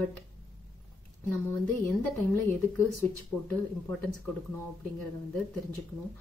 பட் நம்ம வந்து எந்த டைமில் எதுக்கு ஸ்விட்ச் போட்டு இம்பார்ட்டன்ஸ் கொடுக்கணும் அப்படிங்கிறத வந்து தெரிஞ்சுக்கணும்.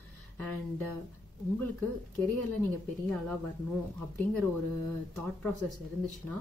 அண்ட் uh, உங்களுக்கு கெரியரில் நீங்கள் பெரிய ஆளாக வரணும் அப்படிங்கிற ஒரு தாட் ப்ராசஸ் இருந்துச்சுன்னா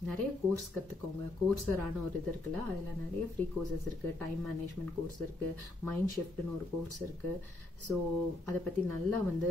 நிறைய கோர்ஸ் கற்றுக்கோங்க கோர்ஸரான ஒரு இது இருக்குல்ல அதில் நிறைய ஃப்ரீ கோர்சஸ் இருக்குது டைம் மேனேஜ்மெண்ட் கோர்ஸ் இருக்குது மைண்ட் ஷிஃப்ட்னு ஒரு கோர்ஸ் இருக்குது ஸோ அதை பற்றி நல்லா வந்து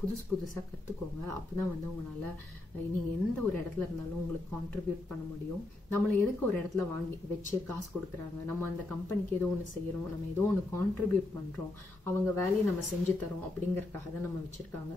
புதுசு புதுசாக கற்றுக்கோங்க அப்போ தான் வந்து உங்களால் நீங்கள் எந்த ஒரு இடத்துல இருந்தாலும் உங்களுக்கு கான்ட்ரிபியூட் பண்ண முடியும். நம்மளை எதுக்கு ஒரு இடத்துல வாங்கி வச்சு காசு கொடுக்குறாங்க? நம்ம அந்த கம்பெனிக்கு ஏதோ ஒன்று செய்கிறோம் நம்ம ஏதோ ஒன்று கான்ட்ரிபியூட் பண்ணுறோம் அவங்க வேலையை நம்ம செஞ்சு தரோம் அப்படிங்கறதுக்காக தான் நம்ம வச்சுருக்காங்க.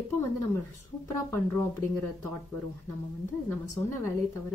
எப்போ வந்து நம்ம சூப்பராக பண்ணுறோம் அப்படிங்கிற தாட் வரும்? நம்ம வந்து நம்ம சொன்ன வேலையை தவிர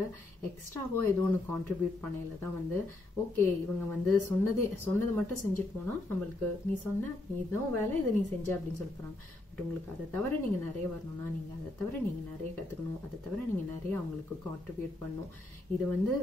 எக்ஸ்ட்ராவோ ஏதோ ஒன்று கான்ட்ரிபியூட் பண்ணையில தான் வந்து ஓகே இவங்க வந்து சொன்னதே சொன்னதை மட்டும் செஞ்சுட்டு போனால் நம்மளுக்கு நீ சொன்ன நீ இதுவும் வேலை இதை நீ செஞ்ச அப்படின்னு சொல்லி போகிறாங்க பட் உங்களுக்கு அதை தவிர நீங்கள் நிறைய வரணும்னா நீங்கள் அதை தவிர நீங்கள் நிறைய கற்றுக்கணும் அதை தவிர நீங்கள் நிறைய அவங்களுக்கு கான்ட்ரிபியூட் பண்ணும் இது வந்து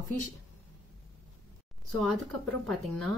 அஃபிஷ் ஸோ அதுக்கப்புறம் பார்த்தீங்கன்னா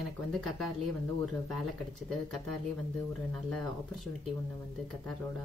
எனக்கு வந்து கத்தார்லேயே வந்து ஒரு வேலை கிடைச்சிது. கத்தார்லேயே வந்து ஒரு நல்ல ஆப்பர்ச்சுனிட்டி ஒன்று வந்து கத்தாரோட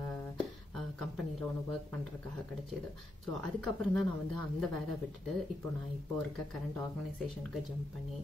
கம்பெனியில் ஒன்று ஒர்க் பண்ணுறதுக்காக கிடைச்சிது. ஸோ அதுக்கப்புறம் தான் நான் வந்து அந்த வேலை விட்டுட்டு இப்போ நான் இப்போ இருக்க கரண்ட் ஆர்கனைசேஷனுக்கு ஜம்ப் பண்ணி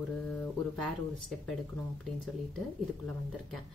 ஒரு ஒரு வேறு ஒரு ஸ்டெப் எடுக்கணும் அப்படின்னு சொல்லிட்டு இதுக்குள்ளே வந்திருக்கேன்.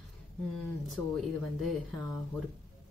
ஸோ இது வந்து ஒரு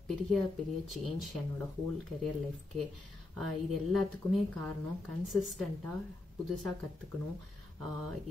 பெரிய பெரிய சேஞ்ச் என்னோட ஹோல் கெரியர் லைஃப்கே இது எல்லாத்துக்குமே காரணம் கன்சிஸ்டண்ட்டாக புதுசாக கற்றுக்கணும்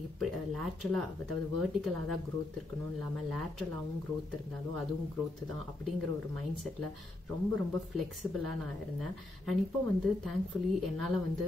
எப்படி லேட்ரலாக அதாவது வேர்ட்டிக்கலாக தான் க்ரோத் இருக்கணும். இல்லாமல் லேட்ரலாகவும் க்ரோத் இருந்தாலும் அதுவும் க்ரோத்து தான் அப்படிங்கிற ஒரு மைண்ட் செட்டில் ரொம்ப ரொம்ப ஃப்ளெக்சிபிளாக நான் இருந்தேன். அண்ட் இப்போ வந்து தேங்க்ஃபுல்லி என்னால் வந்து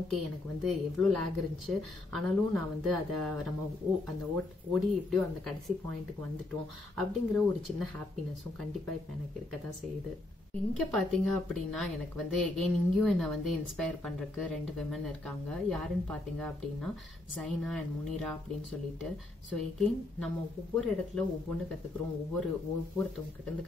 ஓகே எனக்கு வந்து எவ்வளோ லேக் இருந்துச்சு. ஆனாலும் நான் வந்து அதை நம்ம ஓ அந்த ஓட் ஓடி எப்படியோ அந்த கடைசி பாயிண்ட்டுக்கு வந்துட்டோம். அப்படிங்கிற ஒரு சின்ன ஹாப்பினஸும் கண்டிப்பாக இப்போ எனக்கு இருக்க தான் செய்யுது. இங்கே பார்த்தீங்க அப்படின்னா எனக்கு வந்து எகெயின் இங்கேயும் என்னை வந்து இன்ஸ்பயர் பண்ணுறக்கு ரெண்டு விமன் இருக்காங்க. யாருன்னு பார்த்தீங்க அப்படின்னா ஜைனா அண்ட் முனிரா அப்படின்னு சொல்லிட்டு. ஸோ எகெயின் நம்ம ஒவ்வொரு இடத்துல ஒவ்வொன்று கற்றுக்குறோம் ஒவ்வொரு ஒவ்வொருத்தவங்க கிட்டேருந்து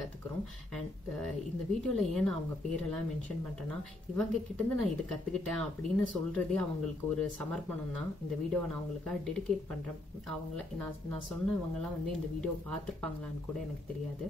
கற்றுக்குறோம் அண்ட் இந்த வீடியோவில் ஏன் நான் அவங்க பேரெல்லாம் மென்ஷன் பண்ணுறேன்னா இவங்க கிட்டேருந்து நான் இது கற்றுக்கிட்டேன் அப்படின்னு சொல்கிறதே அவங்களுக்கு ஒரு சமர்ப்பணம் தான். இந்த வீடியோவை நான் அவங்களுக்காக டெடிகேட் பண்ணுறேன் அவங்கள நான் நான் சொன்னவங்கலாம் வந்து இந்த வீடியோ பார்த்துருப்பாங்களான்னு கூட எனக்கு தெரியாது.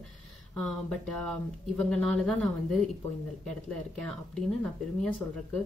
பட் இவங்கனால தான் நான் வந்து இப்போ இந்த இடத்துல இருக்கேன் அப்படின்னு நான் பெருமையாக சொல்கிறதுக்கு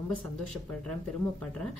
ரொம்ப சந்தோஷப்படுறேன் பெருமைப்படுறேன்.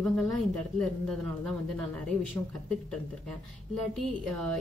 இவங்கெல்லாம் இந்த இடத்துல இருந்ததுனால தான் வந்து நான் நிறைய விஷயம் கற்றுக்கிட்டு இருந்திருக்கேன். இல்லாட்டி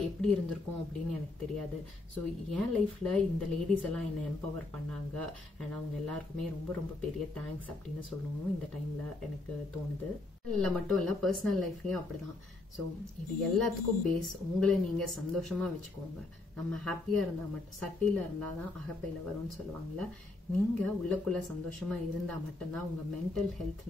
எப்படி இருந்திருக்கும் அப்படின்னு எனக்கு தெரியாது. ஸோ என் லைஃப்பில் இந்த லேடிஸ் எல்லாம் என்னை எம்பவர் பண்ணாங்க. அண்ட் அவங்க எல்லாருக்குமே ரொம்ப ரொம்ப பெரிய தேங்க்ஸ் அப்படின்னு சொல்லணும் இந்த டைமில் எனக்கு தோணுது. இல்லை மட்டும் இல்லை பர்சனல் லைஃப்லேயும் அப்படிதான். ஸோ இது எல்லாத்துக்கும் பேஸ் உங்களை நீங்கள் சந்தோஷமாக வச்சுக்கோங்க. நம்ம ஹாப்பியாக இருந்தால் மட்டும் சட்டியில் இருந்தால் தான் அகப்பையில் வரும்னு சொல்லுவாங்கள்ல நீங்கள் உள்ளக்குள்ளே சந்தோஷமாக இருந்தால் மட்டும்தான் உங்கள் மென்டல் ஹெல்த்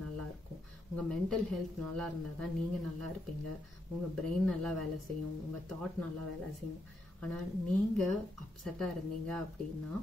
நல்லா இருக்கும். உங்கள் மென்டல் ஹெல்த் நல்லா இருந்தால் தான் நீங்கள் நல்லா இருப்பீங்க. உங்கள் பிரெயின் நல்லா வேலை செய்யும். உங்கள் தாட் நல்லா வேலை செய்யும். ஆனால் நீங்கள் அப்செட்டாக இருந்தீங்க அப்படின்னா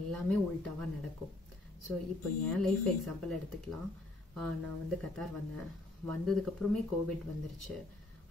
எல்லாமே உள்டாவாக நடக்கும். ஸோ இப்போ என் லைஃப் எக்ஸாம்பிள் எடுத்துக்கலாம். நான் வந்து கத்தார் வந்தேன். வந்ததுக்கப்புறமே கோவிட் வந்துருச்சு.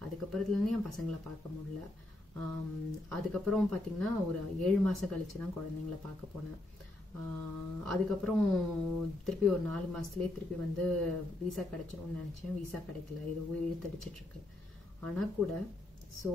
அதுக்கப்புறத்துலேருந்து என் பசங்களை பார்க்க முடியல. அதுக்கப்புறம் பார்த்திங்கன்னா ஒரு ஏழு மாதம் கழிச்சு தான் குழந்தைங்கள பார்க்க போனேன். அதுக்கப்புறம் திருப்பி ஒரு நாலு மாதத்துலேயே திருப்பி வந்து விசா கிடைச்சணும்னு நினச்சேன். விசா கிடைக்கல. இது இழுத்தடிச்சிட்ருக்கு ஆனால் கூட ஸோ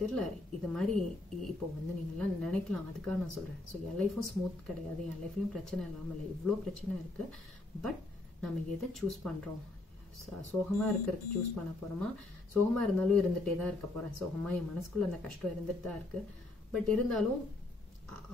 தெரில இது மாதிரி இ- இப்போ வந்து நீங்கள்லாம் நினைக்கலாம். அதுக்காக நான் சொல்கிறேன் ஸோ என் லைஃப்பும் ஸ்மூத் கிடையாது. என் லைஃப்லையும் பிரச்சனை இல்லாமல் இல்லை. இவ்வளோ பிரச்சனை இருக்குது பட் நம்ம எதை சூஸ் பண்ணுறோம் சோகமாக இருக்கிறதுக்கு சூஸ் பண்ண போகிறோமா சோகமாக இருந்தாலும் இருந்துகிட்டே தான் இருக்க போகிறேன் சோகமாக என் மனசுக்குள்ளே அந்த கஷ்டம் இருந்துட்டு தான் இருக்குது பட் இருந்தாலும்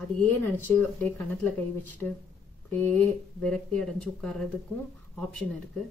அதையே நினச்சி அப்படியே கணத்தில் கை வச்சுட்டு அப்படியே விரக்தி அடைஞ்சு உட்கார்றதுக்கும் ஆப்ஷன் இருக்குது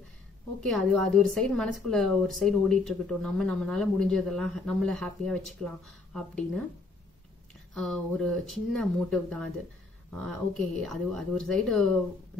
ஓகே அது அது ஒரு சைடு மனசுக்குள்ளே ஒரு சைடு ஓடிட்டு இருக்கட்டும். நம்ம நம்மளால முடிஞ்சதெல்லாம் நம்மளை ஹாப்பியாக வச்சுக்கலாம் அப்படின்னு ஒரு சின்ன மோட்டிவ் தான் அது. ஓகே அது அது ஒரு சைடு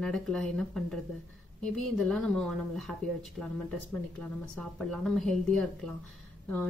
நடக்கல. என்ன பண்ணுறது மேபி இதெல்லாம் நம்ம நம்மளை ஹாப்பியாக வச்சுக்கலாம். நம்ம ட்ரெஸ் பண்ணிக்கலாம். நம்ம சாப்பிடலாம். நம்ம ஹெல்த்தியாக இருக்கலாம்.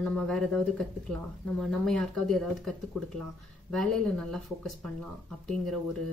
நம்ம வேறு ஏதாவது கற்றுக்கலாம் நம்ம நம்ம யாருக்காவது ஏதாவது கற்றுக் கொடுக்கலாம். வேலையில் நல்லா ஃபோக்கஸ் பண்ணலாம் அப்படிங்கிற ஒரு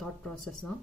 தாட் ப்ராசஸ் தான்.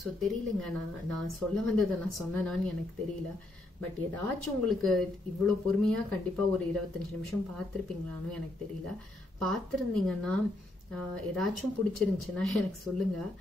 ஸோ தெரியலங்க. நான் நான் சொல்ல வந்ததை நான் சொன்னேனான்னு எனக்கு தெரியல. பட் ஏதாச்சும் உங்களுக்கு இவ்வளோ பொறுமையாக கண்டிப்பாக ஒரு இருபத்தஞ்சு நிமிஷம் பார்த்துருப்பீங்களான்னு எனக்கு தெரியல. பார்த்துருந்தீங்கன்னா ஏதாச்சும் பிடிச்சிருந்துச்சுன்னா எனக்கு சொல்லுங்கள்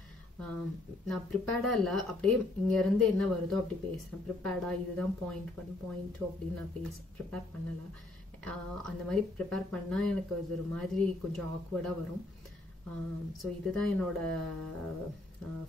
நான் ப்ரிப்பேர்டாக இல்லை அப்படியே இங்கேருந்து என்ன வருதோ அப்படி பேசுகிறேன் ப்ரிப்பேர்டாக இதுதான் பாயிண்ட் ஒன் பாயிண்ட் டூ அப்படின்னு நான் பேச ப்ரிப்பேர் பண்ணலை. அந்த மாதிரி ப்ரிப்பேர் பண்ணால் எனக்கு அது ஒரு மாதிரி கொஞ்சம் ஆக்வர்டாக வரும். ஸோ இதுதான் என்னோட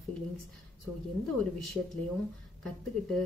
ஃபீலிங்ஸ் ஸோ எந்த ஒரு விஷயத்துலையும் கற்றுக்கிட்டு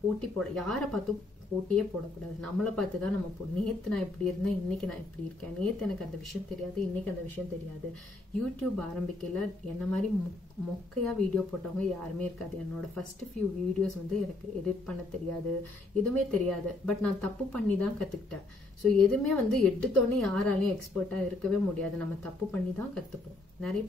போட்டி போட யாரை பார்த்தும் போட்டியே போடக்கூடாது. நம்மளை பார்த்து தான் நம்ம போ நேற்று நான் இப்படி இருந்தேன் இன்னைக்கு நான் இப்படி இருக்கேன். நேற்று எனக்கு அந்த விஷயம் தெரியாது இன்னைக்கு அந்த விஷயம் தெரியாது. யூடியூப் ஆரம்பிக்கையில் என்ன மாதிரி முக் மொக்கையாக வீடியோ போட்டவங்க யாருமே இருக்காது. என்னோடய ஃபஸ்ட்டு ஃபியூ வீடியோஸ் வந்து எனக்கு எடிட் பண்ண தெரியாது. எதுவுமே தெரியாது. பட் நான் தப்பு பண்ணி தான் கற்றுக்கிட்டேன் ஸோ எதுவுமே வந்து எடுத்தோடனே யாராலையும் எக்ஸ்பர்ட்டாக இருக்கவே முடியாது. நம்ம தப்பு பண்ணி தான் கற்றுப்போம் நிறைய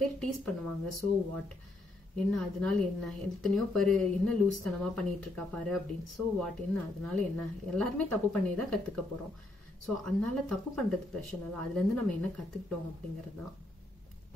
பேர் டீஸ் பண்ணுவாங்க ஸோ வாட் என்ன அதனால என்ன? எத்தனையோ பேர் என்ன லூஸ் தனமாக பண்ணிட்டு இருக்கா பாரு அப்படின்னு. ஸோ வாட் என்ன? அதனால என்ன? எல்லாருமே தப்பு பண்ணி தான் கற்றுக்க போகிறோம் ஸோ அதனால தப்பு பண்ணுறது பிரச்சனை இல்லை. அதுலேருந்து நம்ம என்ன கற்றுக்கிட்டோம் அப்படிங்கிறது தான்.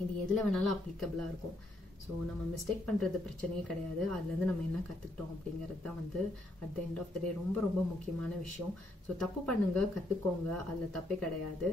இது எதில் வேணாலும் அப்ளிகபிளாக இருக்கும். ஸோ நம்ம மிஸ்டேக் பண்ணுறது பிரச்சனையே கிடையாது. அதுலேருந்து நம்ம என்ன கற்றுக்கிட்டோம் அப்படிங்கிறது தான் வந்து at the end of the day ரொம்ப ரொம்ப முக்கியமான விஷயம். ஸோ தப்பு பண்ணுங்க கற்றுக்கோங்க அதில் தப்பே கிடையாது.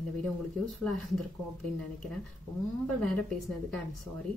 இந்த வீடியோ உங்களுக்கு யூஸ்ஃபுல்லாக இருந்திருக்கும் அப்படின்னு நினைக்கிறேன். ரொம்ப நேரம் பேசினதுக்கு I am sorry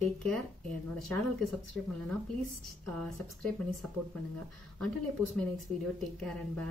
take care என்னோட சேனலுக்கு சப்ஸ்கிரைப் பண்ணலன்னா ப்ளீஸ் சப்ஸ்கிரைப் பண்ணி சப்போர்ட் பண்ணுங்கள் until post my next video take care and bye